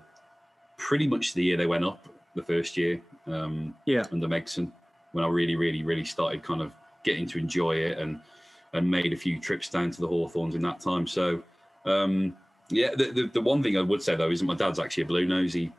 pretty much the year they went up, the first year um, Yeah. under Megson, when I really, really, really started kind of getting to enjoy it and and made a few trips down to the Hawthorns in that time. So um, yeah, the, the the one thing I would say though is that my dad's actually a blue nosy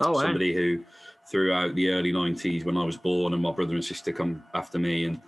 Oh, somebody who throughout the early 90s when i was born and my brother and sister come after me and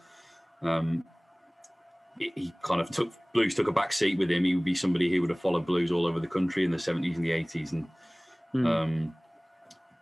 um, he, kind of took blues took a back seat with him. He would be somebody who would have followed blues all over the country in the 70s and the 80s and Mm. um,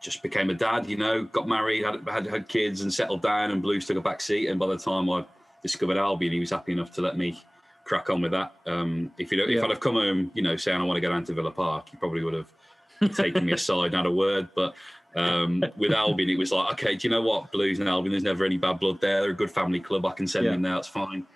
just became a dad you know got married had, had had kids and settled down and blues took a back seat. And by the time i discovered albion he was happy enough to let me crack on with that. Um, if you know if i'd have come home you know saying i want to go down to villa park he probably would have taken me aside not a word. But um, with Albion, it was like, okay, do you know what? Blues and Albion, there's never any bad blood there. They're a good family club. I can send Yeah. him there. That's fine.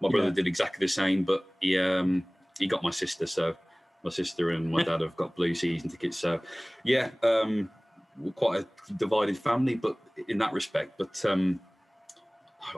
My brother Yeah. did exactly the same, but he um, he got my sister. So my sister and my dad have got blue season tickets. So yeah, um, we're quite a divided family, but in that respect. But um,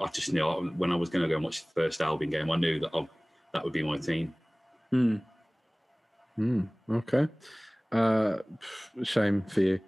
I just knew I- when I was going to go and watch the first Albion game, I knew that I, that would be my team. Mm. Hmm, okay. Uh, shame for you.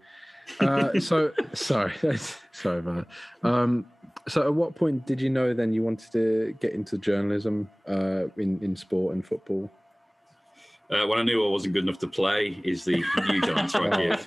Uh, so sorry, sorry about that. Um, so at what point did you know then you wanted to get into journalism uh, in in sport and football? Uh, when I knew I wasn't good enough to play, is the huge answer I give.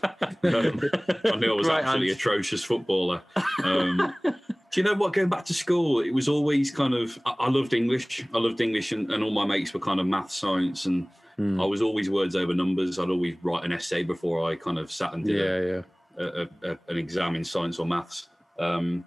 Um, I knew I was Right absolutely answer. atrocious footballer. Um, do you know what? Going back to school, it was always kind of. I, I loved English. I loved English, and, and all my mates were kind of math, science, and Hmm. I was always words over numbers. I'd always write an essay before I kind of sat and did a- Yeah, yeah. A, a, an exam in science or maths. Um,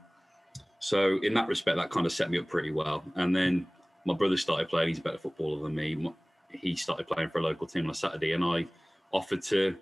so in that respect, that kind of set me up pretty well. And then my brother started playing. He's a better footballer than me. He started playing for a local team on a Saturday, and I offered to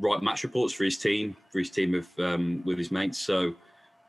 write match reports for his team, for his team of um, with his mates. So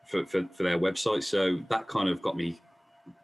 for, for for their website. So that kind of got me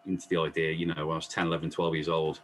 into the idea. You know, when I was 10, 11, 12 years old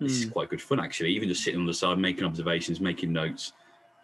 this is Mm. quite good fun actually. Even just sitting on the side, making observations, making notes,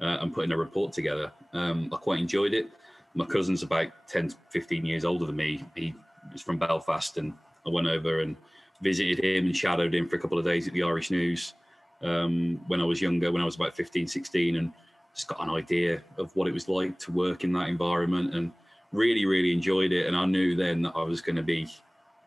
uh, and putting a report together. Um, I quite enjoyed it. My cousin's about 10, 15 years older than me. He was from Belfast, and I went over and visited him and shadowed him for a couple of days at the Irish News um, when I was younger, when I was about 15, 16, and just got an idea of what it was like to work in that environment and really, really enjoyed it. And I knew then that I was going to be,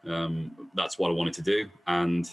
um, that's what I wanted to do. And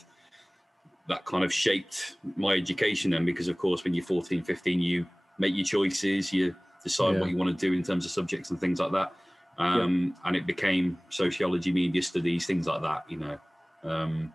that kind of shaped my education then because of course when you're 14 15 you make your choices you decide Yeah. what you want to do in terms of subjects and things like that. Um, and it became sociology media studies things like that you know. Um,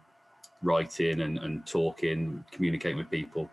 writing and, and talking communicating with people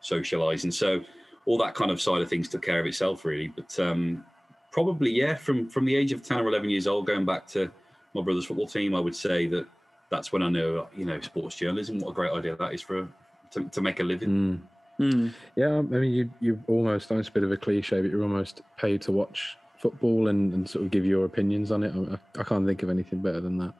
socializing. So all that kind of side of things took care of itself really. But um, probably yeah from from the age of 10 or 11 years old going back to my brother's football team i would say that that's when i know you know sports journalism what a great idea that is for to, to make a living. Mm. Mm. Yeah, I mean, you you almost, it's a bit of a cliche, but you're almost paid to watch football and, and sort of give your opinions on it. I, I can't think of anything better than that.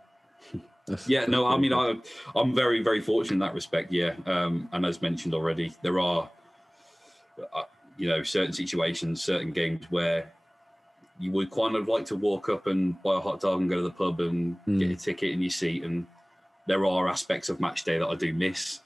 That's- yeah that's no i mean. I, i'm very very fortunate in that respect yeah um, and as mentioned already there are uh, you know certain situations certain games where you would kind of like to walk up and buy a hot dog and go to the pub and get Mm. a ticket in your seat and there are aspects of match day that i do miss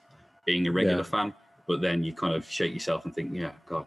being a regular Yeah. fan but then you kind of shake yourself and think yeah god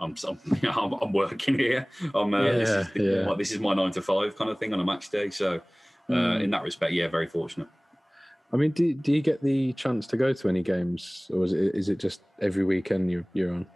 I'm, I'm, you I'm, I'm working here. I'm, uh, this, is the, yeah. like, this is my nine to five kind of thing on a match day. So, uh, Mm. in that respect, yeah, very fortunate. I mean, do, do you get the chance to go to any games, or is it, is it just every weekend you're, you're on?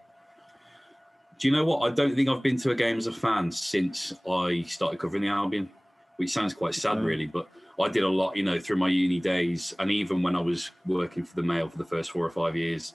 Do you know what? I don't think I've been to a game as a fan since I started covering the Albion, which sounds quite sad, Okay. really. But I did a lot, you know, through my uni days, and even when I was working for the Mail for the first four or five years,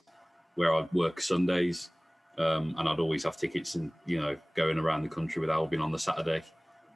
where I'd work Sundays, um, and I'd always have tickets and you know going around the country with Albion on the Saturday.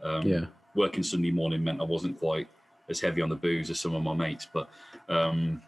Um, Yeah. working Sunday morning meant I wasn't quite as heavy on the booze as some of my mates, but um,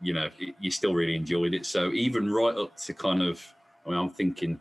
you know, y- you still really enjoyed it. So even right up to kind of, I mean, I'm thinking,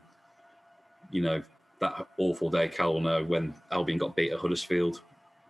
you know, that awful day, Cal will know when Albion got beat at Huddersfield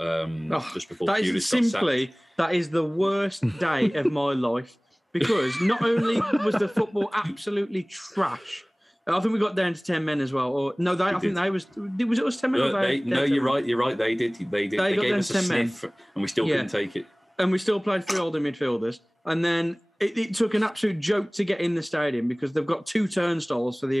um, Oh, just before That Pulis is sacked. simply that is the worst day of my life because not only was the football absolutely trash. I think we got down to ten men as well. Or no, they, I think they was was it us ten men? or No, they, they- no, you're right. You're right. They did. They did. They They, gave us a 10 men. sniff, and we still Yeah. couldn't take it. and we still played three older midfielders. And then it, it took an absolute joke to get in the stadium because they've got two turnstiles for the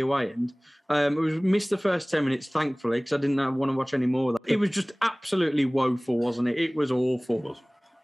away end. Um, it was missed the first ten minutes, thankfully, because I didn't want to watch any more of that. It was just absolutely woeful, wasn't it? It was awful. was.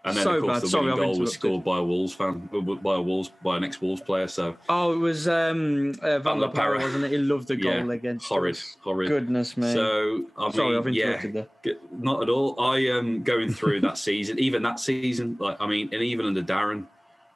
And then, So of course, bad. the Sorry, winning goal was scored by a Wolves fan, uh, by a Wolves, by an ex-Wolves player. So Oh, it was um, uh, Van La Parra, wasn't it? He loved the Yeah, goal against horrid, us. horrid. Goodness me. So I Sorry, I've yeah, interrupted there. Not at all. I am going through that season, even that season. Like I mean, and even under Darren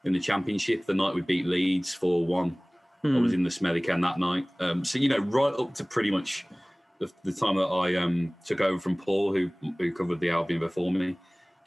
in the championship, the night we beat Leeds four one, I Hmm. was in the smelly can that night. Um, so you know, right up to pretty much the, the time that I um, took over from Paul, who who covered the Albion before me.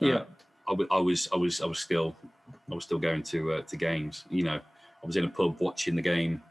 uh, Yeah. I, w- I was I was I was still I was still going to uh, to games. You know, I was in a pub watching the game,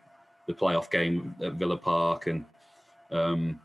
the playoff game at Villa Park, and um,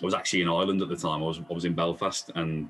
I was actually in Ireland at the time. I was I was in Belfast and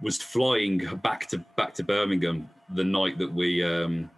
was flying back to back to Birmingham the night that we um,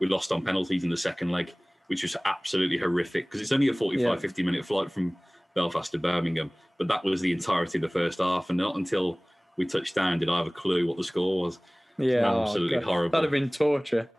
we lost on penalties in the second leg, which was absolutely horrific because it's only a 45 Yeah. 50 minute flight from Belfast to Birmingham, but that was the entirety of the first half, and not until we touched down did I have a clue what the score was. yeah, oh, absolutely God. horrible. That'd have been torture.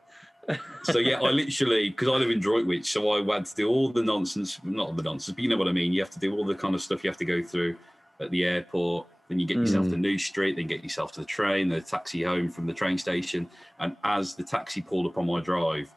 So yeah, I literally because I live in Droitwich, so I had to do all the nonsense, not the nonsense, but you know what I mean. You have to do all the kind of stuff you have to go through at the airport. Then you get yourself to New Street, then get yourself to the train, the taxi home from the train station. And as the taxi pulled up on my drive,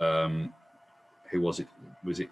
um, who was it? Was it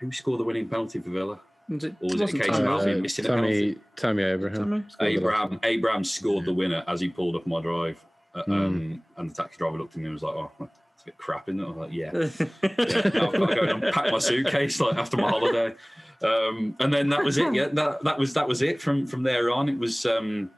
who scored the winning penalty for Villa? Was it, Or was it a wasn't case of Tammy, Albion was Albion it? missing a Tammy, penalty? Tammy Abraham. Tammy? scored the last Abraham Abraham scored the winner as he pulled up my drive, uh, um, and the taxi driver looked at me and was like, "Oh, it's a bit crap, isn't it?" I was like, "Yeah." yeah, I've got to go and unpack my suitcase like after my holiday, um, and then that was it. Yeah, that that was that was it. From from there on, it was um,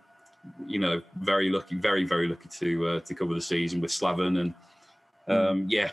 you know very lucky, very very lucky to uh, to cover the season with Slaven, and um, yeah,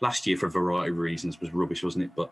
last year for a variety of reasons was rubbish, wasn't it? But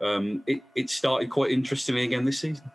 um, it it started quite interestingly again this season.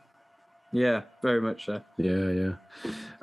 Yeah, very much so. Yeah, yeah,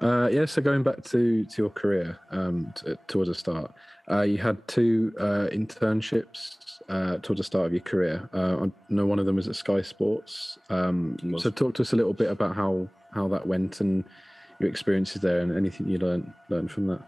uh, yeah. So going back to to your career, um, t- towards the start, uh, you had two uh, internships uh, towards the start of your career. Uh, I know one of them was at Sky Sports. Um, so talk to us a little bit about how how that went and your experiences there, and anything you learned learned from that.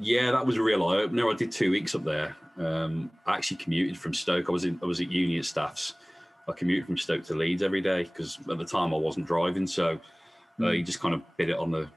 Yeah, that was a real eye opener. I did two weeks up there. Um, I actually commuted from Stoke. I was in, I was at uni at Staffs. I commuted from Stoke to Leeds every day because at the time I wasn't driving. So uh, you just kind of bit it on the,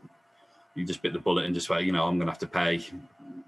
you just bit the bullet and just went, you know, I'm going to have to pay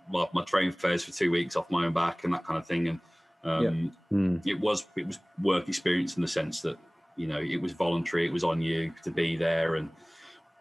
my, my train fares for two weeks off my own back and that kind of thing. And um, Mm. it was it was work experience in the sense that you know it was voluntary, it was on you to be there, and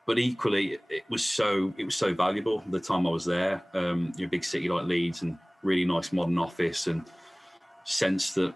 but equally it, it was so it was so valuable the time I was there. Um, in a big city like Leeds and really nice modern office and sense that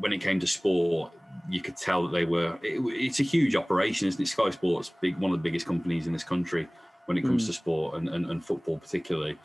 when it came to sport, you could tell that they were. It, it's a huge operation, isn't it? Sky Sports, big one of the biggest companies in this country when it comes Mm. to sport and, and, and football particularly.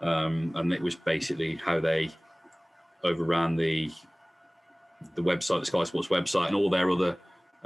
Um, and it was basically how they overran the the website, the Sky Sports website, and all their other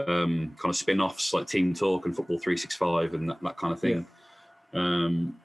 um, kind of spin-offs like Team Talk and Football 365 and that, that kind of thing. Um,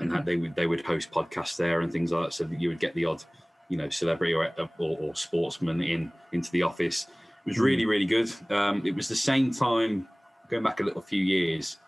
and that they would they would host podcasts there and things like that, so that you would get the odd, you know, celebrity or or, or sportsman in into the office. It was really really good. Um, it was the same time going back a little few years.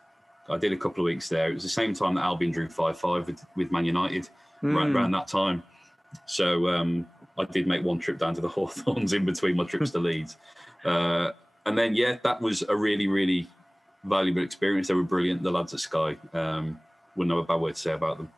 I did a couple of weeks there. It was the same time that Albion drew five five with, with Man United Mm. around that time. So um, I did make one trip down to the Hawthorns in between my trips to Leeds. Uh, and then, yeah, that was a really, really valuable experience. They were brilliant, the lads at Sky. Um, wouldn't have a bad word to say about them.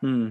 Hmm.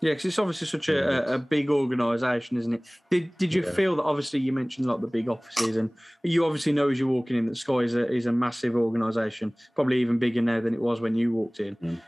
Yeah, because it's obviously such a, a, a big organisation, isn't it? Did Did you Yeah. feel that? Obviously, you mentioned like the big offices, and you obviously know as you're walking in that Sky is a, is a massive organisation, probably even bigger now than it was when you walked in. Mm.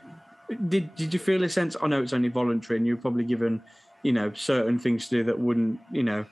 Did Did you feel a sense? I know it's only voluntary, and you're probably given, you know, certain things to do that wouldn't, you know,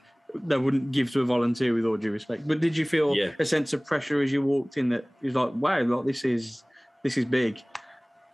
that wouldn't give to a volunteer with all due respect. But did you feel Yeah. a sense of pressure as you walked in that you're like, wow, like this is this is big.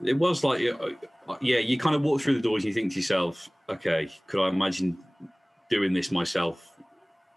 It was like, uh, yeah, you kind of walk through the doors and you think to yourself, okay, could I imagine doing this myself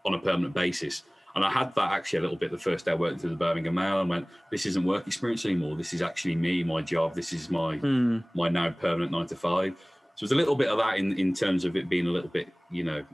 on a permanent basis? And I had that actually a little bit the first day I worked through the Birmingham Mail and went, this isn't work experience anymore. This is actually me, my job. This is my Hmm. my now permanent nine to five. So there's a little bit of that in, in terms of it being a little bit, you know,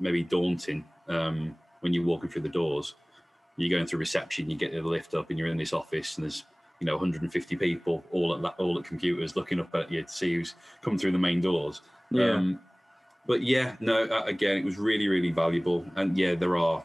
maybe daunting um, when you're walking through the doors. You're going through reception, you get the lift up, and you're in this office, and there's you know 150 people all at that, all at computers looking up at you to see who's come through the main doors. Yeah. Um, but yeah, no, again, it was really, really valuable. And yeah, there are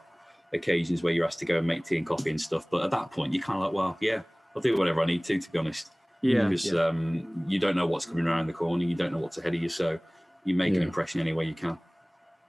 occasions where you're asked to go and make tea and coffee and stuff. But at that point, you're kind of like, well, yeah, I'll do whatever I need to, to be honest yeah. because yeah. um, you don't know what's coming around the corner, you don't know what's ahead of you, so you make an impression any way you can.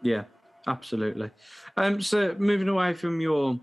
Yeah, absolutely. Um, so moving away from your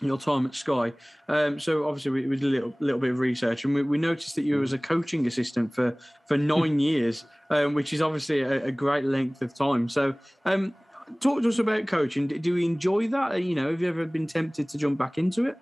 your time at Sky, um, so obviously we, we did a little little bit of research, and we, we noticed that you was a coaching assistant for for nine years, um, which is obviously a, a great length of time. So. Um, Talk to us about coaching. Do do you enjoy that? You know, have you ever been tempted to jump back into it?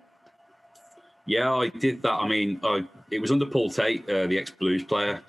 Yeah, I did that. I mean, I, it was under Paul Tait, uh, the ex Blues player,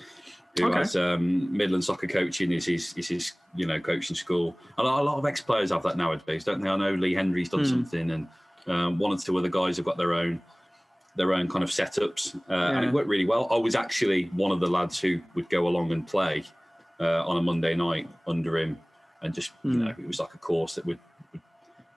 who Okay. has um, Midland soccer coaching is his is his you know coaching school. A lot, a lot of ex players have that nowadays, don't they? I know Lee Hendrie's done Hmm. something, and um, one or two other guys have got their own their own kind of setups, uh, and it worked really well. I was actually one of the lads who would go along and play uh, on a Monday night under him, and just you Hmm. know it was like a course that would, would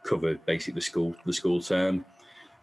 cover basically the school the school term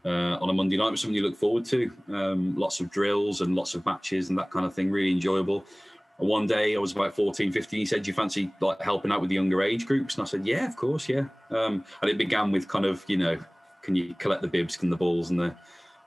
uh, on a Monday night was something you look forward to. Um, lots of drills and lots of matches and that kind of thing, really enjoyable. And one day I was about 14, 15. He said, Do you fancy like helping out with the younger age groups? And I said, Yeah, of course, yeah. Um, and it began with kind of, you know, can you collect the bibs, can the balls and the,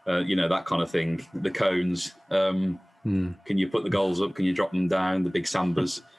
uh, you know, that kind of thing, the cones. Um, Hmm. can you put the goals up? Can you drop them down? The big sambas.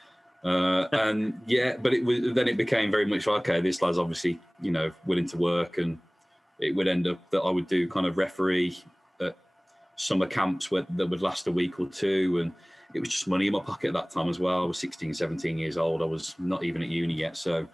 Uh, and yeah, but it was then it became very much like, okay, this lad's obviously you know willing to work, and it would end up that I would do kind of referee at summer camps where, that would last a week or two, and it was just money in my pocket at that time as well. I was 16, 17 years old. I was not even at uni yet, so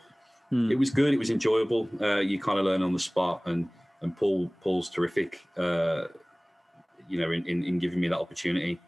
Hmm. it was good. It was enjoyable. Uh, you kind of learn on the spot, and and Paul Paul's terrific. Uh, you know, in, in, in giving me that opportunity.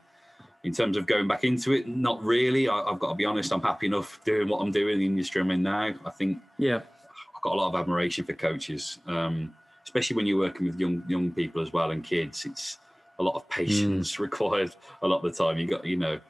In terms of going back into it, not really. I, I've got to be honest. I'm happy enough doing what I'm doing in the industry I'm in now. I think Yeah, I've got a lot of admiration for coaches, um, especially when you're working with young young people as well and kids. It's a lot of patience required a lot of the time. You got you know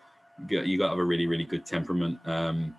you got, you got to have a really really good temperament. Um,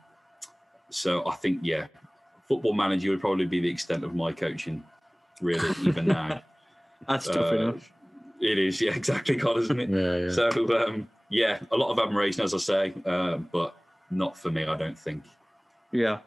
so I think yeah, football manager would probably be the extent of my coaching, really even now. that's tough Uh, enough. It is yeah exactly, God, isn't it? Yeah, yeah. So um, yeah, a lot of admiration as I say, uh, but not for me. I don't think. Yeah.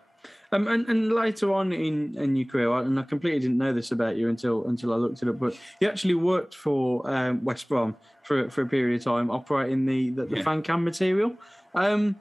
Um, and, and later on in, in your career, and I completely didn't know this about you until until I looked it up, but you actually worked for um, West Brom for, for a period of time, operating the, the, the Yeah. fan cam material. Um,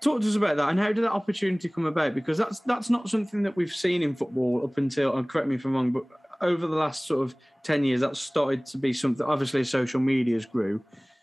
talk to us about that and how did that opportunity come about? Because that's that's not something that we've seen in football up until. And correct me if I'm wrong, but over the last sort of ten years, that's started to be something. Obviously, as social media's grew.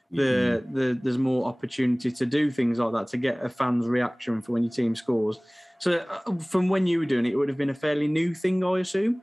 The, the there's more opportunity to do things like that to get a fan's reaction for when your team scores. So uh, from when you were doing it, it would have been a fairly new thing, I assume.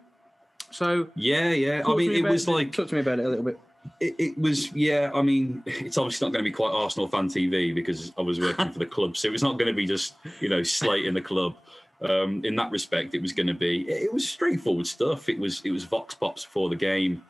So Yeah, yeah. I mean, me it was like talk to me about it a little bit. It, it was yeah i mean it's obviously not going to be quite arsenal fan tv because i was working for the club so it was not going to be just you know slate in the club. Um, in that respect it was going to be it, was straightforward stuff. It was it was vox pops before the game.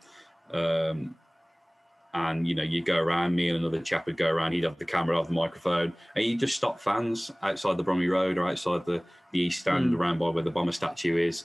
Um, and you know you go around me and another chap would go around he'd have the camera have the microphone and you just stop fans outside the Brummie Road or outside the the east stand Mm. around by where the bomber statue is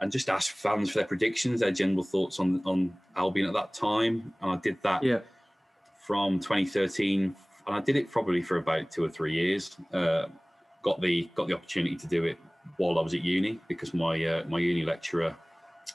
and just ask fans for their predictions, their general thoughts on on Albion at that time. And I did that Yeah. from 2013, and I did it probably for about two or three years. Uh, got the got the opportunity to do it while I was at uni because my uh, my uni lecturer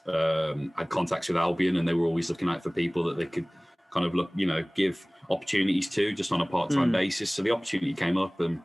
um, had contacts with Albion, and they were always looking out for people that they could kind of look, you know, give opportunities to just on a part time Mm. basis. So the opportunity came up, and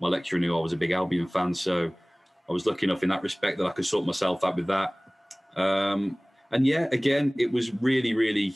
my lecturer knew I was a big Albion fan, so I was lucky enough in that respect that I could sort myself out with that. Um, and yeah, again, it was really, really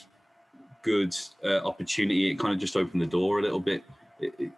good uh, opportunity. It kind of just opened the door a little bit. It, it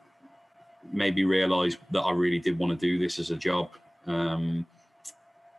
made me realise that I really did want to do this as a job. Um,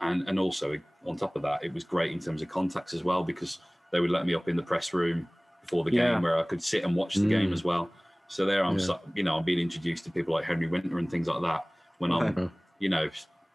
and and also on top of that, it was great in terms of contacts as well because they would let me up in the press room before the Yeah. game where I could sit and watch the game Mm. as well. So there, I'm, Yeah. you know, I'm being introduced to people like Henry Winter and things like that when I'm, you know,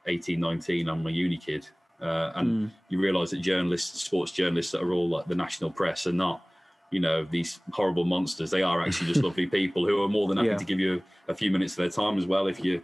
18, 19, I'm a uni kid. Uh, and Mm. you realise that journalists, sports journalists that are all like the national press are not, you know, these horrible monsters. They are actually just lovely people who are more than happy Yeah. to give you a, few minutes of their time as well if you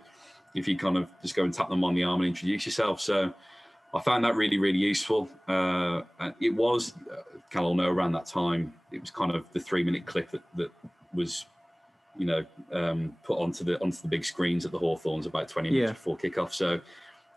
if you kind of just go and tap them on the arm and introduce yourself. So I found that really, really useful. Uh, and it was, uh, Cal know around that time, it was kind of the three minute clip that, that was, you know, um, put onto the onto the big screens at the Hawthorns about 20 minutes Yeah. before kickoff. So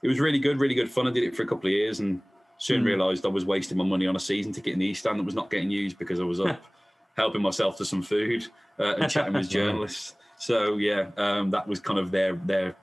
it was really good, really good fun. I did it for a couple of years and soon Mm. realised I was wasting my money on a season ticket in the East Stand that was not getting used because I was up helping myself to some food uh, and chatting with journalists. So yeah, um, that was kind of their their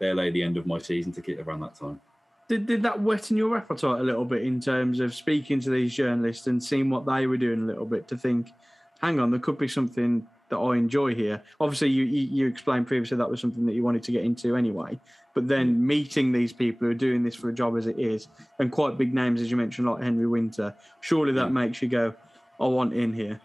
there lay the end of my season ticket around that time. Did, did that weten your appetite a little bit in terms of speaking to these journalists and seeing what they were doing a little bit to think, hang on, there could be something that I enjoy here. Obviously, you, you, you explained previously that was something that you wanted to get into anyway. But then meeting these people who are doing this for a job as it is, and quite big names, as you mentioned, like Henry Winter, surely that Mm. makes you go, I want in here.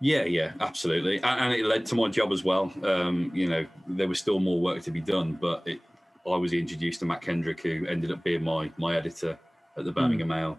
Yeah, yeah, absolutely, and, and it led to my job as well. Um, you know, there was still more work to be done, but it, I was introduced to Matt Kendrick, who ended up being my my editor at the Birmingham Mail,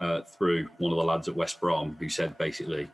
uh, through one of the lads at West Brom, who said basically,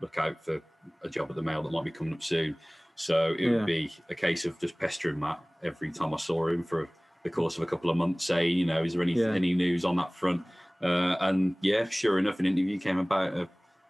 look out for a job at the Mail that might be coming up soon. So it Yeah. would be a case of just pestering Matt every time I saw him for the course of a couple of months, saying, you know, is there any Yeah. any news on that front? Uh, and yeah, sure enough, an interview came about a,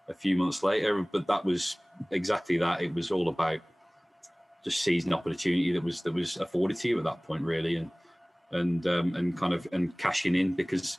a few months later. But that was exactly that. It was all about just seizing opportunity that was that was afforded to you at that point, really, and and um, and kind of and cashing in because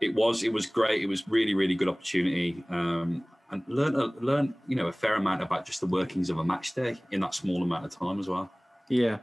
it was it was great. It was really really good opportunity. Um, and learn a, learn you know a fair amount about just the workings of a match day in that small amount of time as well. Yeah.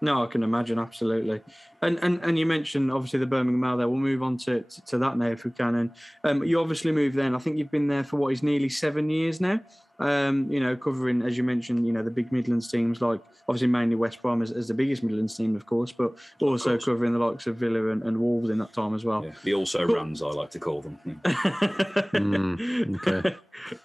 No, I can imagine absolutely. And and and you mentioned obviously the Birmingham Mail there. We'll move on to, to, to that now if we can. And um, you obviously moved then. I think you've been there for what is nearly seven years now. Um, you know, covering as you mentioned, you know, the big Midlands teams like obviously mainly West Brom as, as the biggest Midlands team, of course, but also course. covering the likes of Villa and, and Wolves in that time as well. Yeah. The also Cool. runs I like to call them. Mm, okay.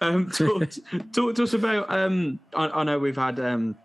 um, talk, talk to us about. Um, I, I know we've had. Um,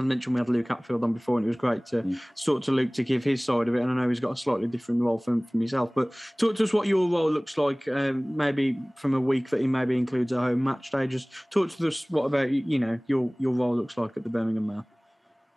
I mentioned we had Luke Hatfield on before, and it was great to Mm. talk to Luke to give his side of it. And I know he's got a slightly different role from, from yourself. But talk to us what your role looks like, um, maybe from a week that he maybe includes a home match day. Just talk to us what about you know your your role looks like at the Birmingham Mail.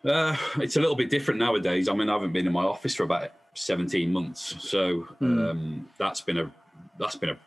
Uh, it's a little bit different nowadays. I mean, I haven't been in my office for about 17 months, so Mm. um, that's been a that's been a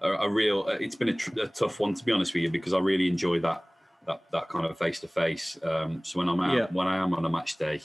a, a real. uh, It's been a, tr- a tough one to be honest with you because I really enjoy that that that kind of face to face. So when I'm out, Yeah. when I am on a match day,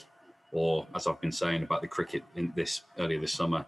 or as I've been saying about the cricket in this earlier this summer,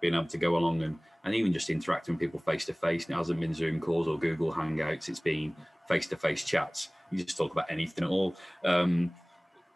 being able to go along and and even just interacting with people face to face. And it hasn't been Zoom calls or Google Hangouts. It's been face to face chats. You just talk about anything at all. Um,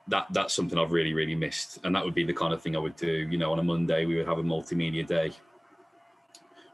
that that's something I've really really missed, and that would be the kind of thing I would do. You know, on a Monday we would have a multimedia day,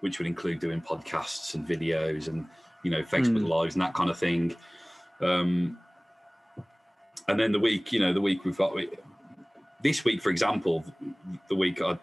which would include doing podcasts and videos and you know Facebook Mm. lives and that kind of thing. Um, and then the week, you know, the week we've got this week, for example, the week I,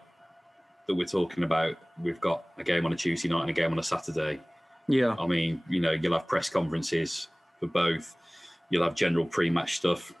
that we're talking about, we've got a game on a Tuesday night and a game on a Saturday. Yeah. I mean, you know, you'll have press conferences for both. You'll have general pre-match stuff,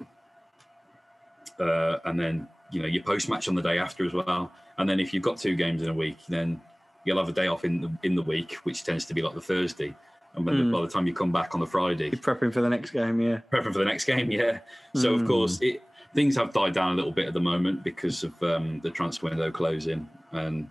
uh, and then you know your post-match on the day after as well. And then if you've got two games in a week, then you'll have a day off in the in the week, which tends to be like the Thursday. And when the, Mm. by the time you come back on the Friday, You're prepping for the next game. Yeah. prepping for the next game. Yeah. So of Mm. course, it things have died down a little bit at the moment because of um, the transfer window closing, and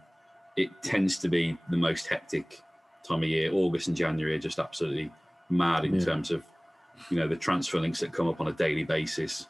it tends to be the most hectic time of year. August and January are just absolutely mad in Yeah. terms of you know the transfer links that come up on a daily basis.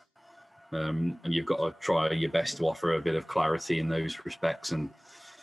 Um, and you've got to try your best to offer a bit of clarity in those respects, and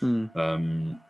Mm. um,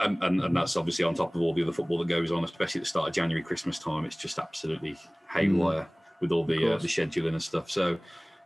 and, and, and that's obviously on top of all the other football that goes on, especially at the start of January, Christmas time. It's just absolutely haywire with all the uh, the scheduling and stuff. So,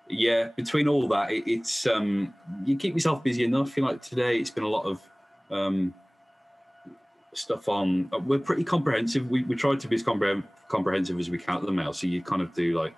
yeah, between all that, it, it's um, you keep yourself busy enough. I feel like today it's been a lot of um, stuff on. uh, We're pretty comprehensive. We we try to be as compreh- comprehensive as we can at the mail. So you kind of do like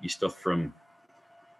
your stuff from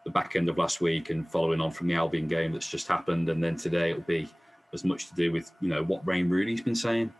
the back end of last week and following on from the Albion game that's just happened, and then today it'll be as much to do with you know what Wayne Rooney's been saying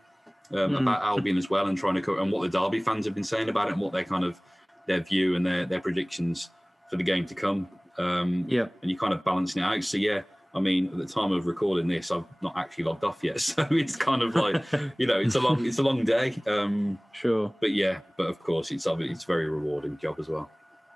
um, Mm. about Albion as well, and trying to cover and what the Derby fans have been saying about it, and what their kind of their view and their their predictions for the game to come. Um, Yeah. and you're kind of balancing it out. So yeah, I mean, at the time of recording this, I've not actually logged off yet, so it's kind of like you know, it's a long it's a long day. Um, Sure. but yeah, but of course, it's it's a very rewarding job as well.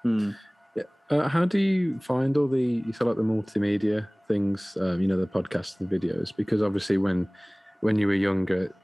Mm. Uh, how do you find all the you said like the multimedia things? Um, you know, the podcasts, the videos, because obviously when when you were younger,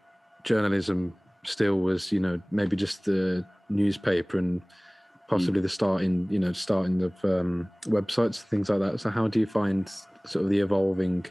journalism still was you know maybe just the newspaper and possibly the starting you know starting of um, websites things like that. So how do you find sort of the evolving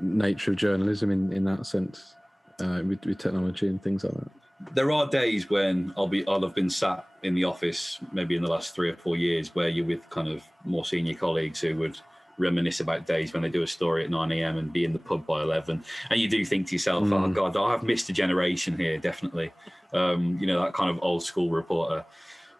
nature of journalism in in that sense uh, with, with technology and things like that? There are days when I'll be I'll have been sat in the office maybe in the last three or four years where you're with kind of more senior colleagues who would reminisce about days when they do a story at 9 a.m. and be in the pub by 11 and you do think to yourself oh Mm. god I've missed a generation here definitely um, you know that kind of old school reporter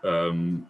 um,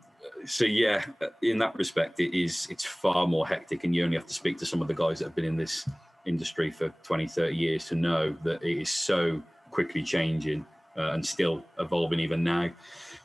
so yeah in that respect it is it's far more hectic and you only have to speak to some of the guys that have been in this industry for 20 30 years to know that it is so quickly changing uh, and still evolving even now.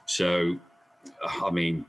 So, uh, I mean,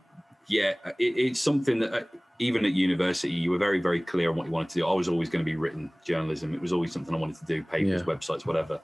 yeah, it, it's something that uh, even at university, you were very, very clear on what you wanted to do. I was always going to be written journalism. It was always something I wanted to do, papers, Yeah. websites, whatever.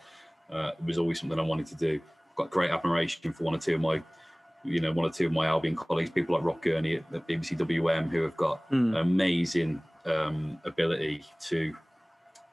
Uh, it was always something I wanted to do. I've got great admiration for one or two of my, you know, one or two of my Albion colleagues, people like Rock Gurney at, at BBC WM, who have got Mm. amazing um, ability to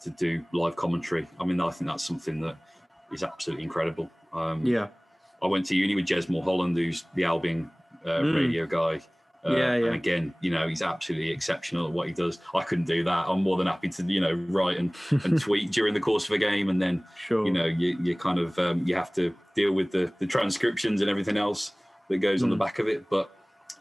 to do live commentary. I mean, I think that's something that is absolutely incredible. Um, Yeah. I went to uni with Jez Mulholland, who's the Albion uh, Mm. radio guy. Uh, Yeah, yeah. And again, you know, he's absolutely exceptional at what he does. I couldn't do that. I'm more than happy to, you know, write and, and tweet during the course of a game, and then Sure. you know, you, you kind of um, you have to deal with the the transcriptions and everything else that goes on the Mm. back of it. But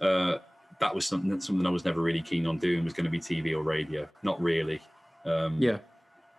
uh, that was something something I was never really keen on doing. Was going to be TV or radio. Not really. Um, yeah.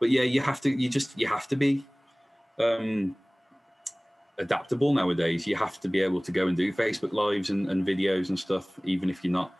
but yeah, you have to. You just you have to be um, adaptable nowadays. You have to be able to go and do Facebook lives and, and videos and stuff, even if you're not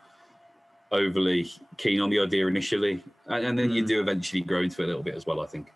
overly keen on the idea initially, and, and then you Mm. do eventually grow into it a little bit as well. I think.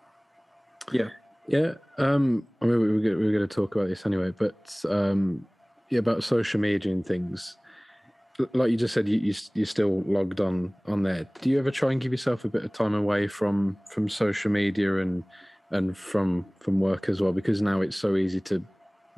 Yeah. Yeah, um, I mean, we were going we were going to talk about this anyway, but um, yeah, about social media and things. Like you just said, you, you you're still logged on on there. Do you ever try and give yourself a bit of time away from from social media and and from from work as well? Because now it's so easy to,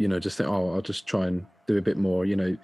you know, just think, oh, I'll just try and do a bit more. You know,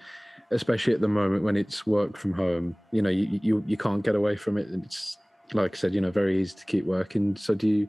especially at the moment when it's work from home. You know, you you, you can't get away from it, and it's like I said, you know, very easy to keep working. So do you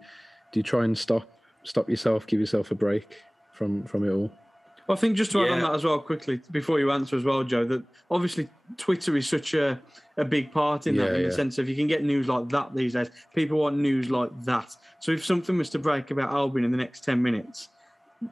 do you try and stop stop yourself, give yourself a break from from it all? Well, I think just to add on that as well, quickly before you answer as well, Joe, that obviously Twitter is such a, a big part in that, in yeah. the sense of you can get news like that these days. People want news like that. So if something was to break about Albion in the next ten minutes,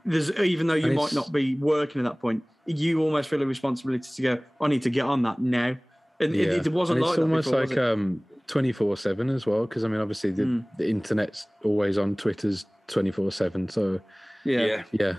there's even though you might not be working at that point, you almost feel a responsibility to go. I need to get on that now. And it, it wasn't and like it's that almost before, was like it? um 24 7 as well because i mean obviously the, Mm. the internet's always on twitter's 24 7 so yeah. yeah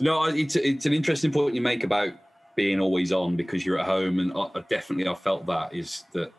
No, it's it's an interesting point you make about being always on because you're at home, and I, I definitely I felt that is that,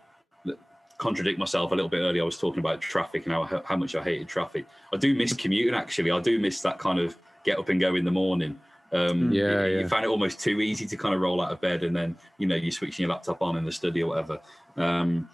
that contradict myself a little bit earlier. I was talking about traffic and how how much I hated traffic. I do miss commuting actually. I do miss that kind of get up and go in the morning. Um, Yeah, you, yeah. you find it almost too easy to kind of roll out of bed and then you know you're switching your laptop on in the study or whatever. Um,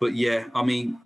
but yeah, I mean,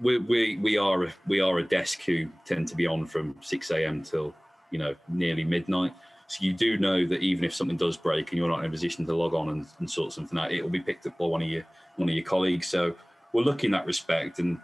we we we are a, we are a desk who tend to be on from six a.m. till you know nearly midnight. So you do know that even if something does break and you're not in a position to log on and, and sort something out, it will be picked up by one of your one of your colleagues. So we're lucky in that respect, and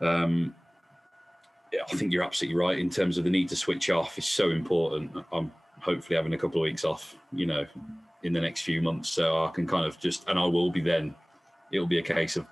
um, I think you're absolutely right in terms of the need to switch off is so important. I'm hopefully having a couple of weeks off, you know, in the next few months, so I can kind of just and I will be then. It'll be a case of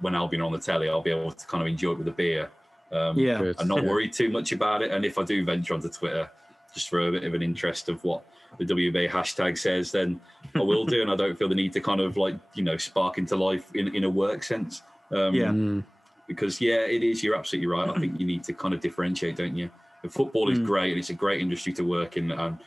when I'll be on the telly, I'll be able to kind of enjoy it with a beer. Um, Yeah. and not worry too much about it. And if I do venture onto Twitter, just for a bit of an interest of what the WBA hashtag says, then I will do. and I don't feel the need to kind of like, you know, spark into life in, in a work sense. Um, Yeah. Because, yeah, it is. You're absolutely right. I think you need to kind of differentiate, don't you? And football is Mm. great and it's a great industry to work in. And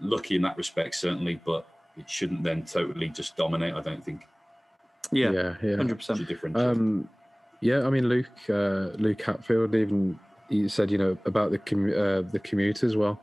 lucky in that respect, certainly. But it shouldn't then totally just dominate, I don't think. Yeah. yeah yeah hundred percent. differentiate. Um, yeah, I mean Luke uh, Luke Hatfield even he said you know about the commu- uh, the commute as well.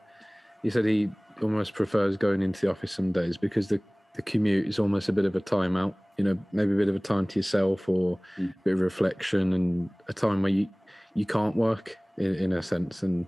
He said he almost prefers going into the office some days because the the commute is almost a bit of a timeout. You know, maybe a bit of a time to yourself or Mm. a bit of reflection and a time where you you can't work in, in a sense. And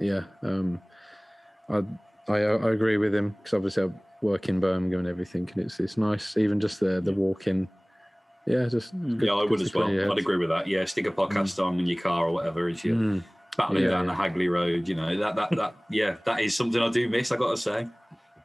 yeah, um, I I, I agree with him because obviously I work in Birmingham and everything, and it's it's nice even just the the walk in. Yeah, just Mm. good- yeah, I would as well. clear your I'd agree with that. Yeah, stick a podcast on in your car or whatever as you're Mm. battling Yeah, down yeah. the Hagley Road. You know that that that yeah, that is something I do miss. I got to say.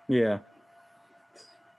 Yeah.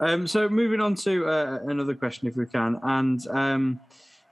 Um, so moving on to uh, another question, if we can, and um,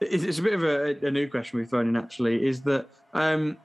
it- it's a bit of a, a new question we've thrown in. Actually, is that um,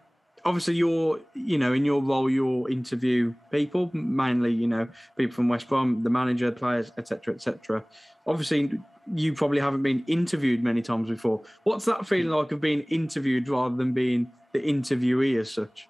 obviously you're, you know, in your role, you'll interview people, mainly, you know, people from West Brom, the manager, players, etc., etc. Obviously, you probably haven't been interviewed many times before. What's that feeling like of being interviewed rather than being the interviewee as such?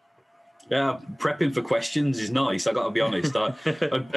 Yeah, prepping for questions is nice. I got to be honest. I, I, I,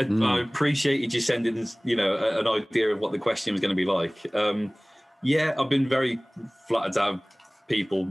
Mm. I appreciated you sending, you know, a- an idea of what the question was going to be like. Um, yeah, I've been very flattered to have people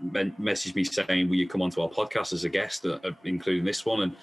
men- message me saying, "Will you come onto our podcast as a guest, uh, uh, including this one?" And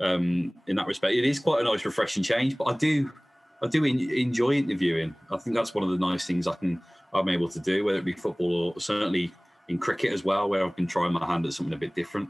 um, in that respect, it is quite a nice, refreshing change. But I do, I do en- enjoy interviewing. I think that's one of the nice things I can I'm able to do, whether it be football or certainly in cricket as well, where I've been trying my hand at something a bit different.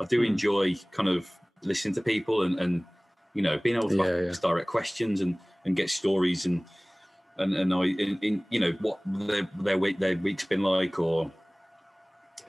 I do Mm. enjoy kind of listening to people and, and you know being able to Yeah, ask direct questions and, and get stories and and and I in, in you know what their their week their week's been like or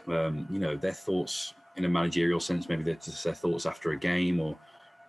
um, you know their thoughts in a managerial sense maybe they're just their thoughts after a game or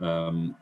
um,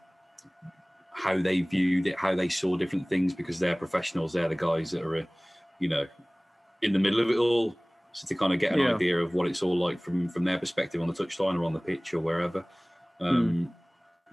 how they viewed it how they saw different things because they're professionals they're the guys that are you know in the middle of it all so to kind of get an Yeah. idea of what it's all like from from their perspective on the touchline or on the pitch or wherever um,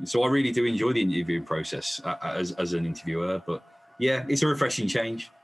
so I really do enjoy the interview process uh, as, as an interviewer but yeah it's a refreshing change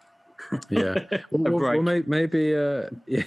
Yeah. Well, A well, well, break. maybe, uh, yeah,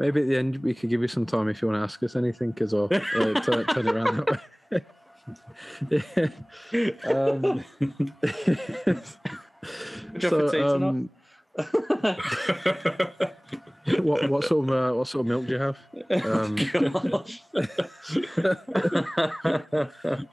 maybe at the end we could give you some time if you want to ask us anything, because I'll uh, turn, turn it around that way. yeah. Um, Would you have to tea so, um, what what sort of uh, what sort of milk do you have? Um,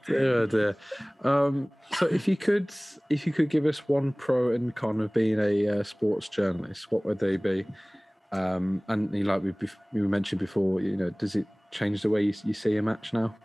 dear, dear. Um, so if you could if you could give us one pro and con of being a uh, sports journalist, what would they be? Um, and like we, we mentioned before, you know, does it change the way you, you see a match now?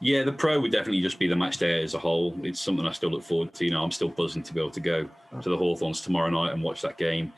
Yeah, the pro would definitely just be the match day as a whole. It's something I still look forward to. You know, I'm still buzzing to be able to go to the Hawthorns tomorrow night and watch that game.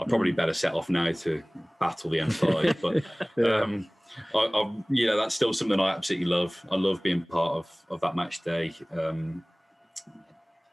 I probably better set off now to battle the M5, but Yeah. um, I, I, you know, that's still something I absolutely love. I love being part of of that match day, um,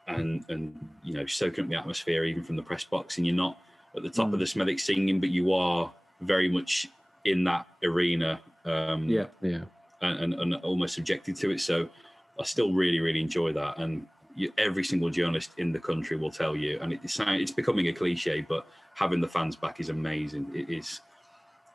and and you know, soaking up the atmosphere even from the press box. And you're not at the top of the Smethwick singing, but you are very much in that arena. Um, yeah. Yeah, and, and, and almost subjected to it. So I still really, really enjoy that. And you, every single journalist in the country will tell you, and it's it's becoming a cliche, but having the fans back is amazing. It is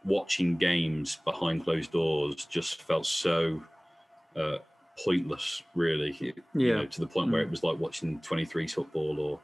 watching games behind closed doors just felt so uh, pointless, really. It- you Yeah. know, to the point where Mm. it was like watching 23s football, or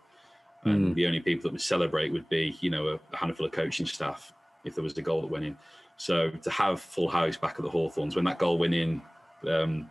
and Mm. the only people that would celebrate would be you know a, a handful of coaching staff if there was a goal that went in. So to have full house back at the Hawthorns when that goal went in um,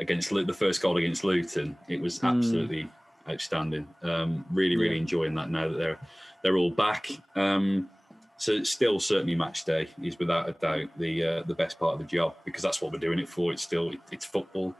against the first goal against Luton, it was Mm. absolutely outstanding. Um, really, really Yeah. enjoying that now that they're they're all back. Um, so it's still certainly match day is without a doubt the uh, the best part of the job because that's what we're doing it for. It's still it's football.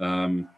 Um,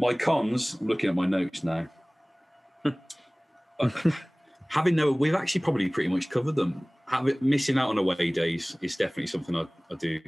my cons. I'm looking at my notes now. having no, we've actually probably pretty much covered them. Having missing out on away days is definitely something I, I do,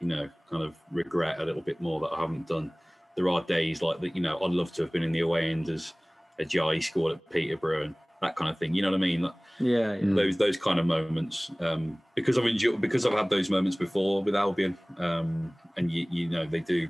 you know, kind of regret a little bit more that I haven't done. There are days like that, you know, I'd love to have been in the away end as a Jai scored at Peterborough and that kind of thing. You know what I mean? Like, Yeah, yeah. Mm. those those kind of moments um, because I've enjoyed because I've had those moments before with Albion, um, and you you know they do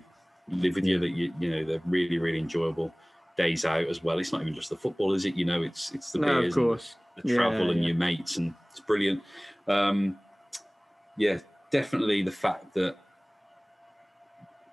live with you that you you know they're really really enjoyable days out as well. It's not even just the football, is it? You know, it's it's the no, of beers and course. the Yeah, travel and yeah. your mates, and it's brilliant. Um, yeah, definitely the fact that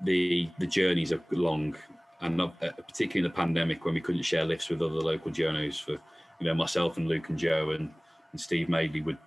the the journeys are long, and not, uh, particularly in the pandemic when we couldn't share lifts with other local journos. For you know, myself and Luke and Joe and, and Steve Madeley would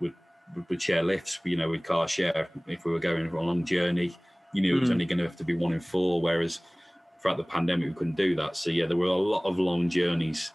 would would- share lifts. You know, with car share if we were going on a long journey. You knew it was Mm. only going to have to be one in four, whereas throughout the pandemic we couldn't do that. So yeah, there were a lot of long journeys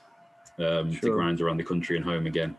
um, to grind around the country and home again.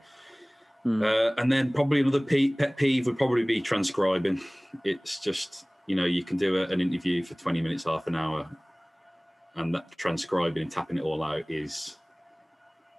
Mm. Uh, and then probably another pe- pet peeve would probably be transcribing. It's just you know you can do a, an interview for twenty minutes, half an hour, and that transcribing and tapping it all out is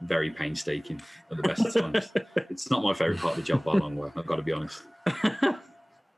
very painstaking at the best of times. it's not my favourite part of the job by a long way. I've got to be honest.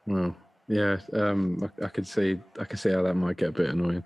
Well, yeah, um, I, I could see, I could see how that might get a bit annoying.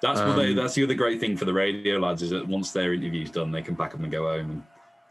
That's what they, Um, that's the other great thing for the radio lads is that once their interview's done, they can pack up and go home. And,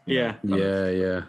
you know, Yeah. kind of- Yeah, yeah.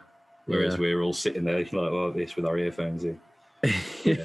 Whereas yeah. we're all sitting there like like this with our earphones in. Yeah.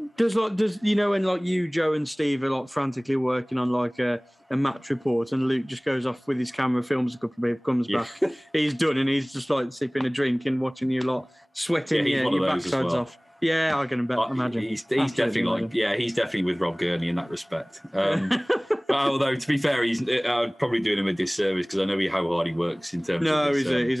Does like does you know when like you, Joe, and Steve are like frantically working on like a, a match report, and Luke just goes off with his camera, films a couple of people, comes Yeah. back, he's done, and he's just like sipping a drink and watching you lot sweating Yeah, he's your, one of those as backsides well. off. Yeah, I can bet, imagine. He's, he's Absolutely definitely like, yeah, he's definitely with Rob Gurney in that respect. Um, but although to be fair, he's uh, probably doing him a disservice because I know he, how hard he works in terms. No, of he's his, a um, he's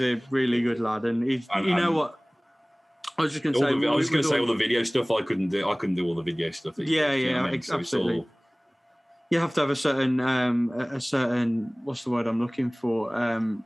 a really good lad, and he's And- you know and- what. I was just going to say. the, I was going to say all the video stuff. I couldn't do. I couldn't do all the video stuff. he Yeah, yeah, I mean? So absolutely. all- you have to have a certain um a certain what's the word I'm looking for um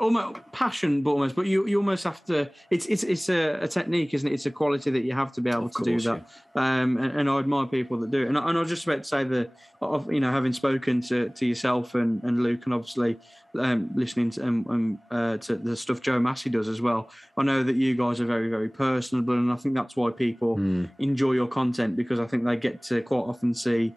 almost passion but almost but you you almost have to it's it's it's a, a technique isn't it? It's a quality that you have to be able Of to do course, that. um and, and I admire people that do it. And I, and I was just about to say that of you know having spoken to to yourself and and Luke and obviously um listening to um, um uh, to the stuff Joe Masi does as well I know that you guys are very very personable and I think that's why people Mm, enjoy your content because I think they get to quite often see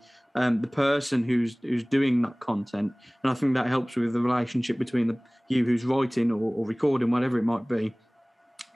um, the person who's who's doing that content, and I think that helps with the relationship between the you who's writing or, or recording, whatever it might be,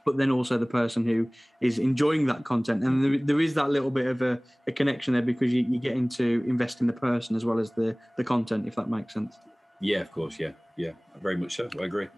but then also the person who is enjoying that content, and there, there is that little bit of a, a connection there because you, you're getting to invest in the person as well as the the content, if that makes sense. yeah, of course, yeah, yeah, very much so. I agree.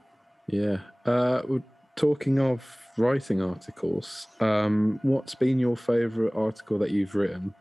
yeah. Uh, well, talking of writing articles, um, what's been your favourite article that you've written?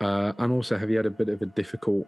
Uh, and also, have you had a bit of a difficult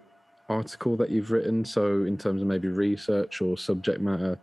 article that you've written? So, in terms of maybe research or subject matter,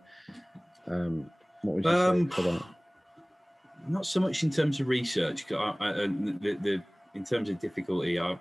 um, what would you Um, say for that? Not so much in terms of research. I, I, the, the in terms of difficulty, I,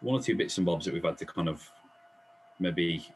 one or two bits and bobs that we've had to kind of maybe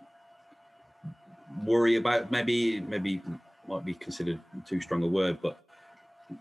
worry about. Maybe maybe might be considered too strong a word, but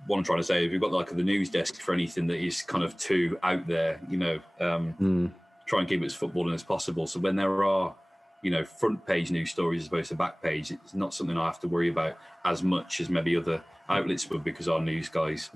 what I'm trying to say if you've got like the news desk for anything that is kind of too out there. You know, um, Mm, try and keep it as footballing as possible. So when there are, you know, front page news stories as opposed to back page, it's not something I have to worry about as much as maybe other outlets would because our news guys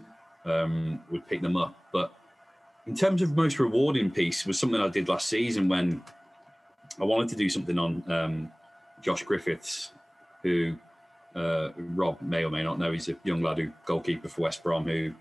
um, would pick them up. But in terms of most rewarding piece was something I did last season when I wanted to do something on um, Josh Griffiths, who uh, Rob may or may not know. He's a young lad who goalkeeper for West Brom who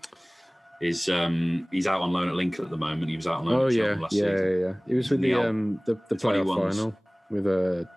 is um, he's out on loan at Lincoln at the moment. He was out on loan oh at yeah, last yeah, season. yeah, yeah. It was with The the old- um the, the the playoff 21s. final with uh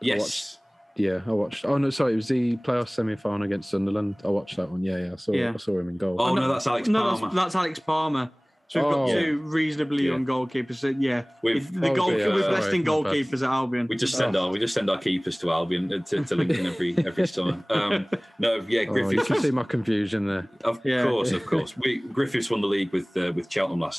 Yes. Yeah, I watched. Oh no, sorry, it was the playoff semi-final against Sunderland. I watched that one. Yeah, yeah, I saw. Yeah. I saw him in goal. Oh, no, no, that's Alex no, Palmer. that's, that's Alex Palmer. So we've got Oh. two reasonably Yeah. young goalkeepers. So yeah, We've- the Oh, goal, yeah, we've sorry, blessed in goalkeepers at Albion. We just send our we just send our keepers to Albion uh, to, to Lincoln every every summer. Um, no, yeah, Oh, you Griffiths. can see my confusion there. of Yeah. course, of course. We Griffiths won the league with uh, with Cheltenham last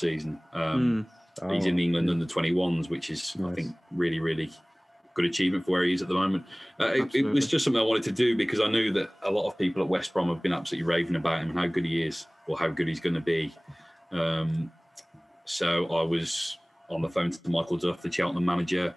season. Um. He's Oh, in England under 21s, which is I think really really good achievement for where he is at the moment. Uh, it, it was just something I wanted to do because I knew that a lot of people at West Brom have been absolutely raving about him and how good he is or how good he's going to be. Um, so I was on the phone to Michael Duff, the Cheltenham manager.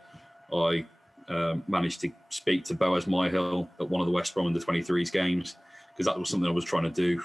I um, managed to speak to Boaz Myhill at one of the West Brom under 23s games because that was something I was trying to do.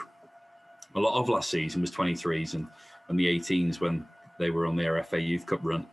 A lot of last season was 23s and, and the 18s when they were on their FA Youth Cup run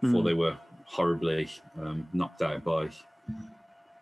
before Mm. they were horribly um, knocked out by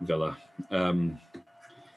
Villa. Um,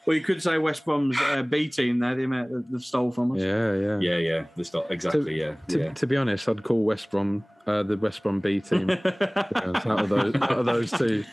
Well, you could say West Brom's uh, B team there, the amount that they've stole from us. Yeah, yeah. yeah, yeah, the start exactly. yeah, To, yeah. to be honest, I'd call West Brom uh, the West Brom B team. to be honest, out of those, out of those two,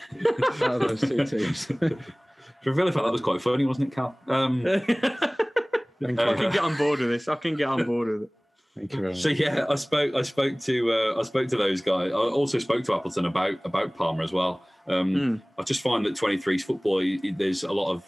out of those two teams. For a Villa fan, that was quite funny, wasn't it, Cal? Um, I can get on board with this. I can get on board with it. Thank you very So yeah, I spoke. I spoke to. Uh, I spoke to those guys. I also spoke to Appleton about about Palmer as well. Um, Mm. I just find that 23s football. y- y- There's a lot of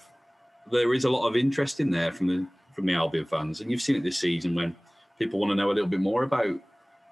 there is a lot of interest in there from the from the Albion fans, and you've seen it this season when people want to know a little bit more about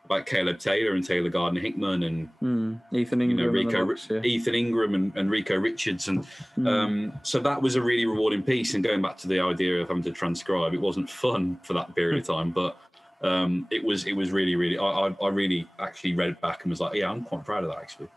about Caleb Taylor and Taylor Gardner Hickman and Mm. Ethan you know Ingram. and Rico likes, yeah. Ethan Ingram and, and Rico Richards and Mm. um, so that was a really rewarding piece. And going back to the idea of having to transcribe, it wasn't fun for that period of time, but um, it was it was really really. I, I, I really actually read it back and was like, yeah, I'm quite proud of that actually.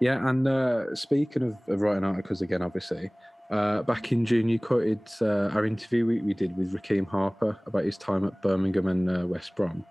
Yeah, and uh, speaking of, of writing articles again, obviously, uh, back in June you quoted uh, our interview we, we did with Rekeem Harper about his time at Birmingham and uh, West Brom.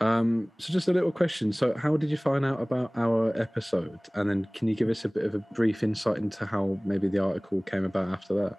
Um, so just a little question. So how did you find out about our episode? And then can you give us a bit of a brief insight into how maybe the article came about after that?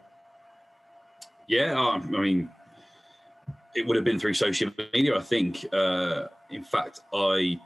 Yeah, um, I mean, it would have been through social media, I think. Uh, in fact, I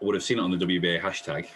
would have seen it on the WBA hashtag,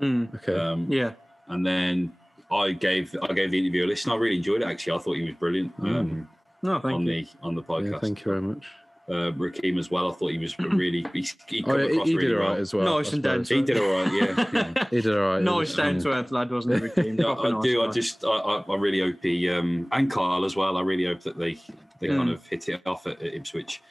Mm. Okay. um, Yeah. And then I gave I gave the interview a listen. I really enjoyed it. Actually, I thought he was brilliant um, No, thank on you. the on the podcast. yeah, thank you very much. uh, Rekeem as well. I thought he was really he, he Oh, come yeah, he, he really did all well. right as well. Nice I and down suppose. to He did all right, yeah. yeah. He did all right. Nice was, down um, to earth lad, wasn't he, Rekeem? No, Proper I nice do. I just, I, I, I really hope he um, and Kyle as well. I really hope that they they kind Mm. of hit it off at, at Ipswich.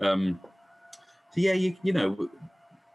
Um, so yeah, you you know,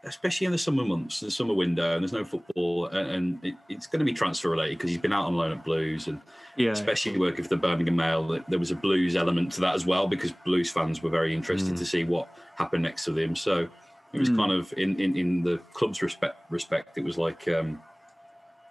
especially in the summer months, the summer window, and there's no football, and, and it, it's going to be transfer related because he's been out on loan at Blues, and Yeah. especially working for the Birmingham Mail, there was a Blues element to that as well because Blues fans were very interested Mm. to see what happened next to him. So it was Mm. kind of in, in in the club's respect respect, it was like um,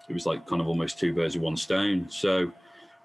it was like kind of almost two birds with one stone. So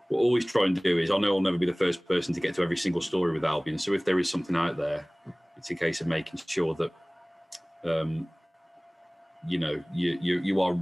what I always try and do is I know I'll never be the first person to get to every single story with Albion. So if there is something out there, it's a case of making sure that um, you know you you you are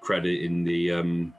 crediting the um,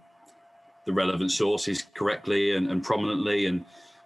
the relevant sources correctly and, and prominently and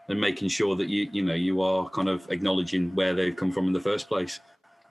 and making sure that you you know you are kind of acknowledging where they've come from in the first place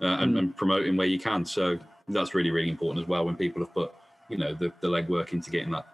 uh, and, Mm. and promoting where you can. So that's really really important as well when people have put you know the, the legwork into getting that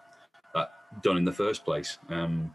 that done in the first place. Um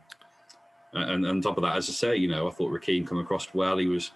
and, and on top of that as i say you know i thought Rekeem come across well. He was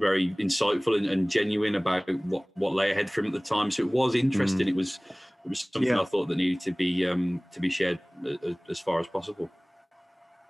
very insightful and, and genuine about what what lay ahead for him at the time so it was interesting it was it was something Yeah. i thought that needed to be um to be shared a- a- as far as possible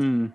Mm.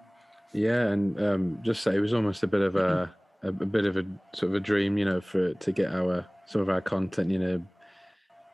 Yeah, and um, just say it was almost a bit of a, a, a bit of a sort of a dream, you know, for to get our some of our content, you know,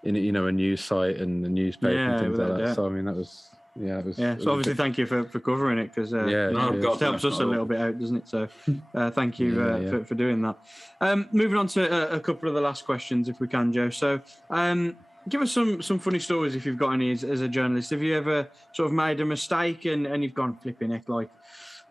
in you know a news site and a newspaper Yeah, and things like that. doubt. So I mean, that was yeah, it was. Yeah. So a obviously, bit- thank you for, for covering it because uh, yeah, No, cheers. God, it helps us a little bit out, doesn't it? So uh, thank you Yeah, uh, yeah. For, for doing that. Um, moving on to a, a couple of the last questions, if we can, Joe. So um, give us some some funny stories if you've got any as, as a journalist. Have you ever sort of made a mistake and, and you've gone flipping it like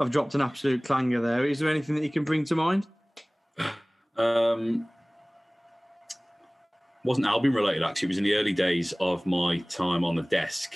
I've dropped an absolute clanger there? Is there anything that you can bring to mind? Um, wasn't Albion related actually. It was in the early days of my time on the desk.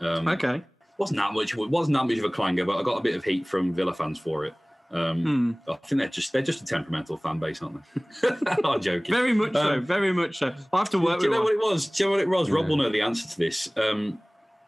Um, Okay. wasn't that much. It wasn't that much of a clanger, but I got a bit of heat from Villa fans for it. Um, Hmm. I think they're just they're just a temperamental fan base, aren't they? I'm joking. Very much so. Um, Very much so. I have to work Do you know one. what it was? Do you know what it was? Rob will know the answer to this. Um,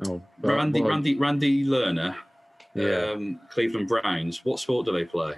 Oh, but Randy, what- Randy, Randy Lerner, Yeah. um, Cleveland Browns. What sport do they play?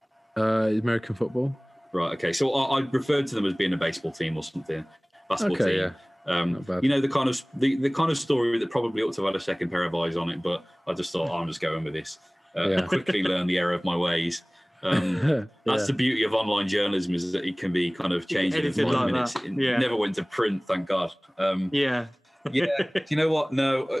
Uh, American football. Right. Okay. So I, I referred to them as being a baseball team or something. Basketball Okay, team. yeah. Um, you know the kind of the, the kind of story that probably ought to have had a second pair of eyes on it, but I just thought oh, I'm just going with this. Uh, Yeah. Quickly learn the error of my ways. Um, that's the beauty of online journalism is that it can be kind of changed in edited five like minutes. that. It Yeah. never went to print, thank God. Um, Yeah. yeah. Do you know what? No, uh,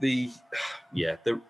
the yeah, there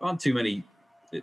aren't too many.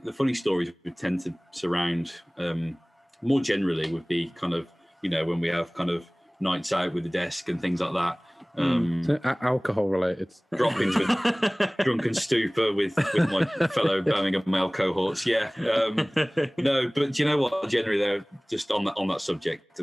The funny stories would tend to surround um, more generally would be kind of you know when we have kind of nights out with the desk and things like that. Um, So, a- alcohol related. Droppings with drunken stupor with, with my fellow Birmingham Mail cohorts. Yeah. Um, no, but do you know what? Generally, they're just on that on that subject.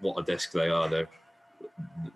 What a desk they are. They're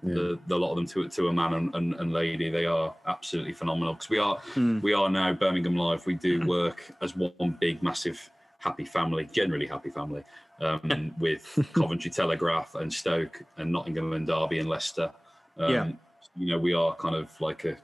Yeah. the, the lot of them to to a man and, and, and lady. They are absolutely phenomenal because we are Hmm. we are now Birmingham Live. We do work as one big massive happy family, generally happy family, um, with Coventry Telegraph and Stoke and Nottingham and Derby and Leicester. Um, Yeah. You know, we are kind of like a,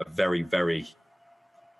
a very, very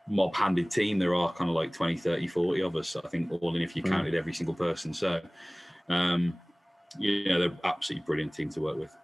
mob handed team. There are kind of like 20, 30, 40 of us, I think, all in if you Mm. counted every single person. So, um, you know, they're absolutely brilliant team to work with.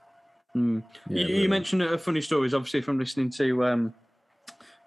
Hmm. Yeah, you, really. you mentioned a funny stories, obviously, from listening to um,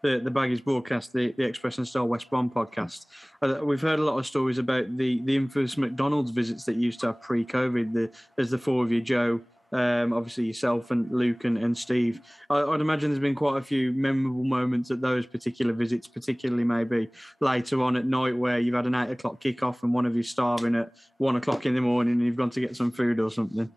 the the Baggies broadcast, the, the Express and Star West Brom podcast. Uh, we've heard a lot of stories about the the infamous McDonald's visits that you used to have pre-COVID. The, there's the four of you, Joe, um, obviously yourself and Luke and, and Steve. I, I'd imagine there's been quite a few memorable moments at those particular visits, particularly maybe later on at night where you've had an eight o'clock kickoff and one of you's starving at one o'clock in the morning and you've gone to get some food or something.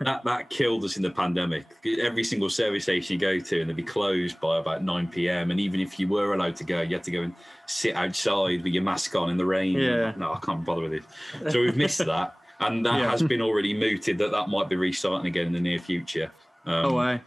that that killed us in the pandemic. Every single service station you go to, and they'd be closed by about nine p.m. And even if you were allowed to go, you had to go and sit outside with your mask on in the rain. Yeah. No, I can't bother with it. So we've missed that, and that Yeah. has been already mooted that that might be restarting again in the near future. Um, oh, eh?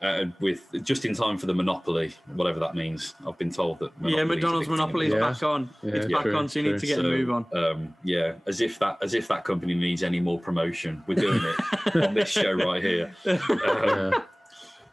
uh, with just in time for the monopoly, whatever that means. I've been told that. Yeah, McDonald's Monopoly is Yeah. back on. Yeah, it's back true, on, so you need true. to get a So, move on. Um, yeah, as if that as if that company needs any more promotion. We're doing it on this show right here. Um, Yeah.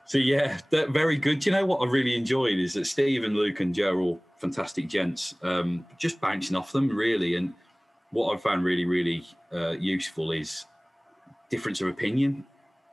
so yeah, very good. Do you know what I really enjoyed is that Steve and Luke and Joe are all fantastic gents. Um, just bouncing off them really, and what I've found really really uh, useful is difference of opinion.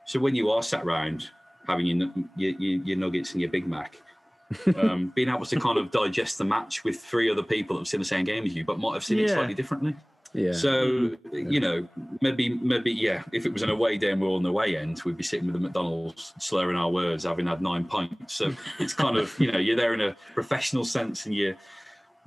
So when you are sat round having your, your, your, nuggets and your Big Mac, um, being able to kind of digest the match with three other people that have seen the same game as you, but might have seen it slightly differently. Yeah. So you know, maybe maybe yeah. If it was an away day and we're on the way end, we'd be sitting with the McDonald's, slurring our words, having had nine pints. So it's kind of you know you're there in a professional sense, and you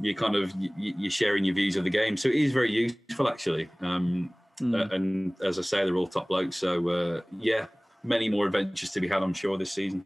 you kind of you, you're sharing your views of the game. So it is very useful actually. Um, Mm. and as I say, they're all top blokes. So uh, yeah, many more adventures to be had, I'm sure, this season.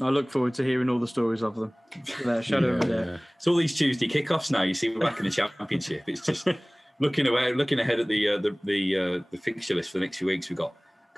I look forward to hearing all the stories of them. Without shadow of a doubt. yeah. It's all these Tuesday kickoffs now. You see, we're back in the championship. It's just looking away, looking ahead at the uh, the the, uh, the fixture list for the next few weeks. We've got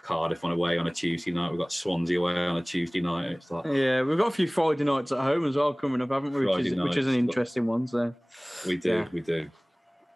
Cardiff on away on a Tuesday night. We've got Swansea away on a Tuesday night. It's like Yeah, we've got a few Friday nights at home as well coming up, haven't we? Which Friday is, which is an interesting one. So we do, Yeah. we do.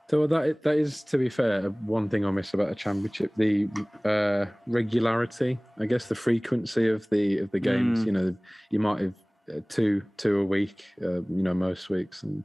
So that that is, to be fair, one thing I miss about a championship: the uh, regularity. I guess the frequency of the of the games. Mm. You know, you might have uh, two two a week. Uh, you know, most weeks, and.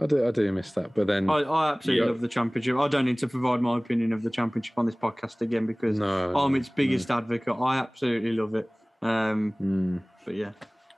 I do I do miss that. But then I, I absolutely Yeah. love the championship. I don't need to provide my opinion of the championship on this podcast again because no, I'm its biggest advocate. I absolutely love it. Um. Mm. but yeah,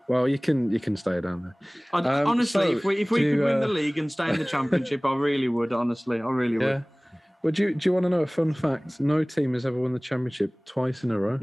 Well, you can you can stay down there. I, Um, honestly, so if we if we do, could win the uh, league and stay in the championship, I really would. Honestly, I really Yeah. would. Well, do you, do you want to know a fun fact? No team has ever won the championship twice in a row.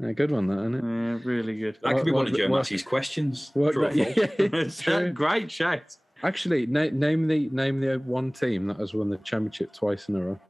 Yeah, good one, that isn't it? Yeah, really good. That could be Work- one of work- Joe work- Masi's questions. Work True or that- yeah, it's. Great shout. Actually, na- name the name the one team that has won the championship twice in a row,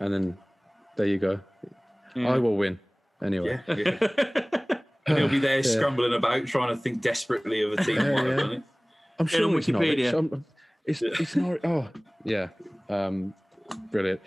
and then there you go. Yeah. I will win anyway. Yeah, yeah. and he'll be there Yeah. scrambling about, trying to think desperately of a team Yeah, yeah. I'm sure on sure Norwich. Wikipedia. It's it's Norwich. Oh yeah, um, brilliant.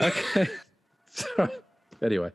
Okay. so, anyway,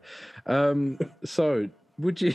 um, so would you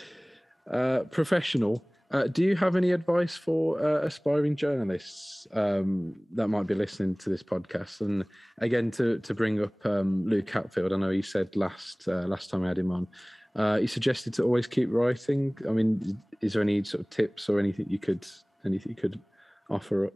uh, professional Uh, do you have any advice for uh, aspiring journalists um, that might be listening to this podcast? And again, to to bring up um, Luke Hatfield, I know he said last uh, last time I had him on, uh, he suggested to always keep writing. I mean, is there any sort of tips or anything you could anything you could offer up?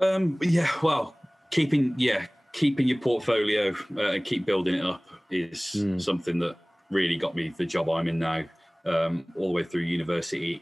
Um, yeah, well, keeping yeah keeping your portfolio uh, and keep building it up is Mm. something that really got me the job I'm in now. Um, all the way through university,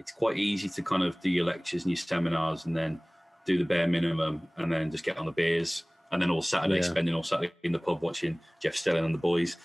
it's quite easy to kind of do your lectures and your seminars and then do the bare minimum and then just get on the beers and then all Saturday Yeah. spending all Saturday in the pub watching Jeff Stelling and the boys.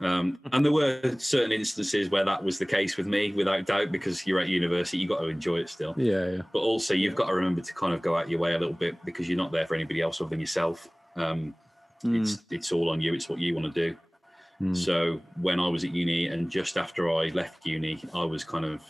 Um, and there were certain instances where that was the case with me, without doubt, because you're at university, you've got to enjoy it still Yeah, yeah, but also you've got to remember to kind of go out your way a little bit because you're not there for anybody else other than yourself. Um, Mm. It's it's all on you. It's what you want to do. Mm. So when I was at uni and just after I left uni, I was kind of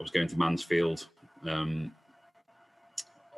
I was going to Mansfield. Um,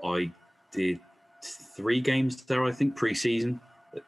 I did three games there, I think, pre-season.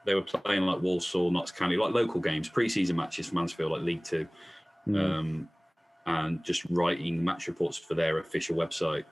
They were playing like Walsall, Notts County, like local games, pre-season matches for Mansfield, like League Two Mm. um, and just writing match reports for their official website.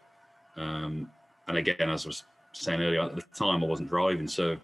Um, and again, as I was saying earlier, at the time I wasn't driving, so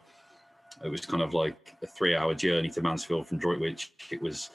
it was kind of like a three-hour journey to Mansfield from Droitwich. It was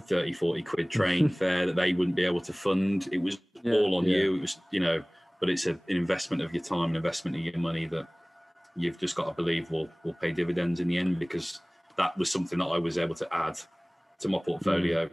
30, 40 quid train fare that they wouldn't be able to fund. It was Yeah. all on Yeah. you. It was, you know, but it's a, an investment of your time, an investment of your money that you've just got to believe will will pay dividends in the end because that was something that I was able to add to my portfolio, mm.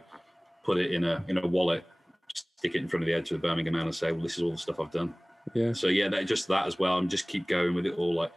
put it in a in a wallet, stick it in front of the edge of the Birmingham Man and say, well, this is all the stuff I've done. yeah, So yeah, that just that as well. I'm just keep going with it all. Like,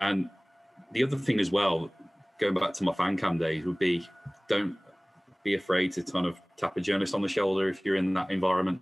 and the other thing as well, going back to my fan cam days, would be don't be afraid to kind of tap a journalist on the shoulder if you're in that environment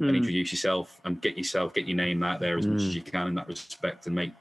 and Mm. introduce yourself and get yourself get your name out there as much Mm. as you can in that respect and make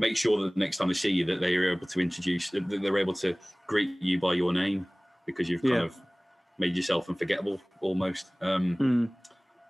make sure that the next time they see you that they are able to introduce that they're able to greet you by your name because you've kind Yeah. of made yourself unforgettable almost um Mm.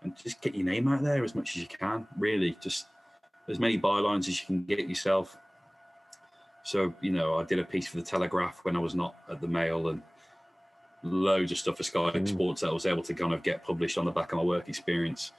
and just get your name out there as much as you can. Really, just as many bylines as you can get yourself. So you know, I did a piece for the Telegraph when I was not at the Mail, and loads of stuff for Sky Mm. Sports that I was able to kind of get published on the back of my work experience.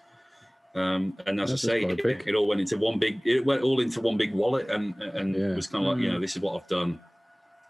Um, and as That's I say, it, it all went into one big. It went all into one big wallet, and and Yeah. it was kind of like, you know, this is what I've done.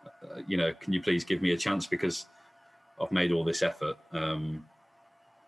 Uh, you know, can you please give me a chance because I've made all this effort. Um,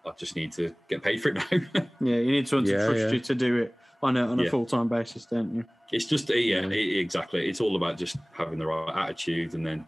I just need to get paid for it now. Yeah, you need someone to Yeah, trust yeah. you to do it on a on a Yeah. full time basis, don't you? It's just yeah, Yeah. e- exactly. It's all about just having the right attitude, and then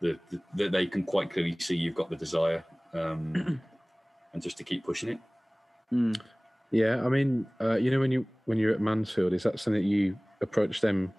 the, the, that they can quite clearly see you've got the desire, um, and just to keep pushing it. Mm. yeah. I mean, uh, you know, when you when you're at Mansfield, is that something that you approached them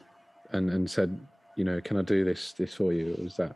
and and said, you know, can I do this this for you? Or was that?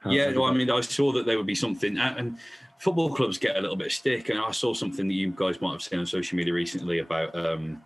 how- how yeah, did well, I mean, I saw that there would be something, and and football clubs get a little bit of stick, and I saw something that you guys might have seen on social media recently about um,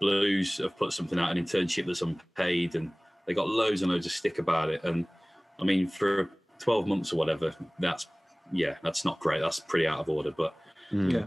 Blues have put something out, an internship that's unpaid, and they got loads and loads of stick about it. And I mean, for 12 months or whatever, that's yeah, that's not great. That's pretty out of order, but Mm. Yeah.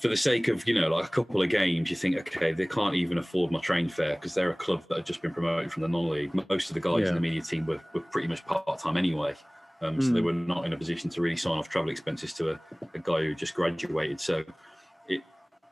for the sake of you know like a couple of games you think okay they can't even afford my train fare because they're a club that had just been promoted from the non-league most of the guys Yeah. in the media team were, were pretty much part-time anyway um, so they Mm. were not in a position to really sign off travel expenses to a, a guy who just graduated so it,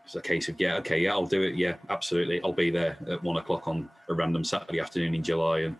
it's a case of yeah okay yeah i'll do it yeah absolutely i'll be there at one o'clock on a random saturday afternoon in july and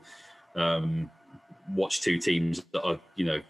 um, watch two teams that are you know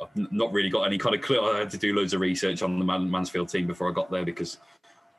I've not really got any kind of clue. I had to do loads of research on the Man- Mansfield team before I got there because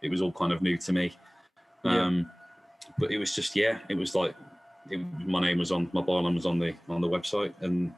it was all kind of new to me. Yeah. Um, but it was just yeah, it was like it, my name was on my byline was on the on the website, and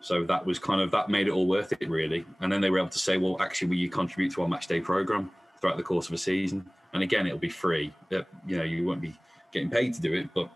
so that was kind of that made it all worth it really. And then they were able to say, well, actually, will you contribute to our match day program throughout the course of a season? And again, it'll be free. Uh, you know, you won't be getting paid to do it, but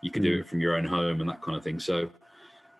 you can do Mm. it from your own home and that kind of thing. So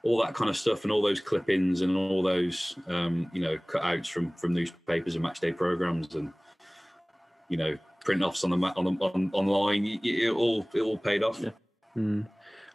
all that kind of stuff and all those clippings and all those um, you know cutouts from from newspapers and match day programs and you know print offs on the on on, online it, it all it all paid off Yeah. Mm.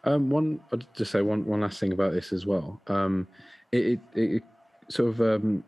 Um, one, I'll just say one, one last thing about this as well. Um, it, it, it sort of um,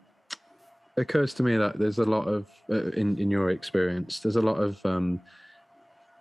occurs to me that there's a lot of, uh, in, in your experience, there's a lot of um,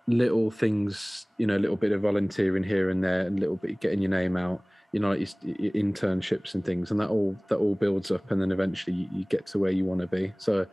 little things, you know, a little bit of volunteering here and there, and a little bit getting your name out, you know, like your, internships and things, and that all that all builds up, and then eventually you, you get to where you want to be. So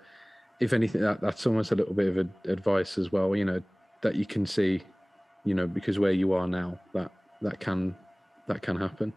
if anything, that, that's almost a little bit of a, advice as well. You know, that you can see, you know, because where you are now, that that can that can happen.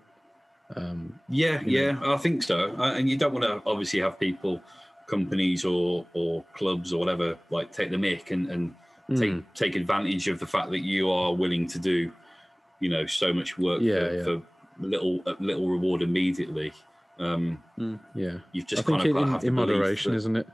Um, yeah, yeah, I think so. And you don't want to obviously have people, companies or or clubs or whatever, like take the mic and and mm. take take advantage of the fact that you are willing to do, you know, so much work yeah, for, yeah. for little little reward immediately. Um, mm. Yeah, you've just I think kind of in, have in moderation, that, isn't it?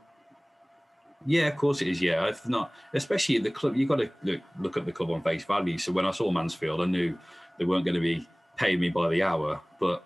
Yeah, of course it is. Yeah, if not, especially at the club, you've got to look, look at the club on face value. So when I saw Mansfield, I knew they weren't going to be paying me by the hour, but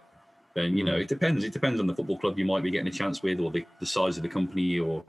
then you know it depends. It depends on the football club you might be getting a chance with, or the, the size of the company, or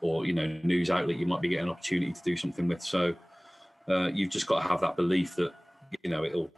or you know news outlet you might be getting an opportunity to do something with. So uh, you've just got to have that belief that you know it'll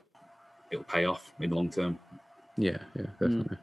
it'll pay off in the long term. Yeah, yeah, definitely. Mm.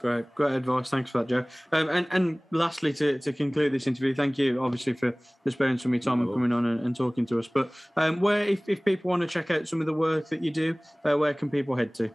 Great, great advice. Thanks for that, Joe. Um, and and lastly, to, to conclude this interview, thank you obviously for, for spending some of your time and coming on and, and talking to us. But um, where, if, if people want to check out some of the work that you do, uh, where can people head to?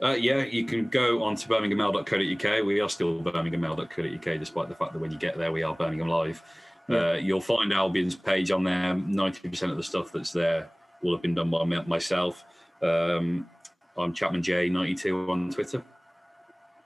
Uh, yeah, you can go on to birminghammail.co.uk. We are still birminghammail.co.uk, despite the fact that when you get there, we are Birmingham Live. Yeah. Uh, you'll find Albion's page on there. 90% of the stuff that's there will have been done by myself. Um, I'm Chapman J92 on Twitter.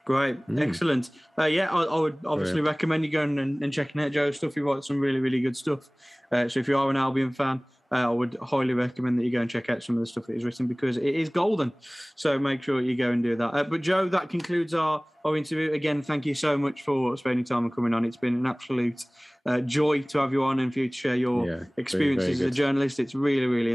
Great, mm. excellent. Uh, yeah, I, I, would obviously recommend you going and, and, checking out Joe's stuff. He writes some really, really good stuff. Uh, so if you are an Albion fan, uh, I would highly recommend that you go and check out some of the stuff that he's written because it is golden. So make sure you go and do that. Uh, but Joe, that concludes our, our interview. Again, thank you so much for spending time and coming on. It's been an absolute uh, joy to have you on and for you to share your yeah, experiences very, very as a journalist. It's really, really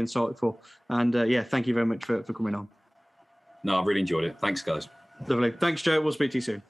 insightful. And uh, yeah, thank you very much for, for coming on. No, I've really enjoyed it. Thanks, guys. Lovely. Thanks, Joe. We'll speak to you soon.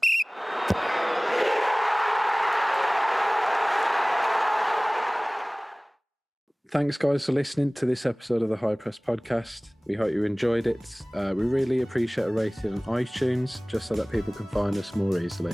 Thanks, guys, for listening to this episode of the High Press podcast. We hope you enjoyed it. Uh, we really appreciate a rating on iTunes just so that people can find us more easily.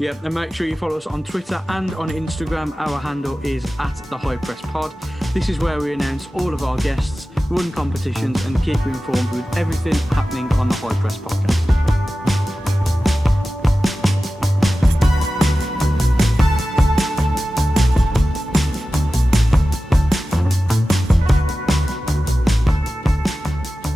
Yeah, and make sure you follow us on Twitter and on Instagram. Our handle is at the High Press Pod. This is where we announce all of our guests, run competitions, and keep you informed with everything happening on the High Press Pod.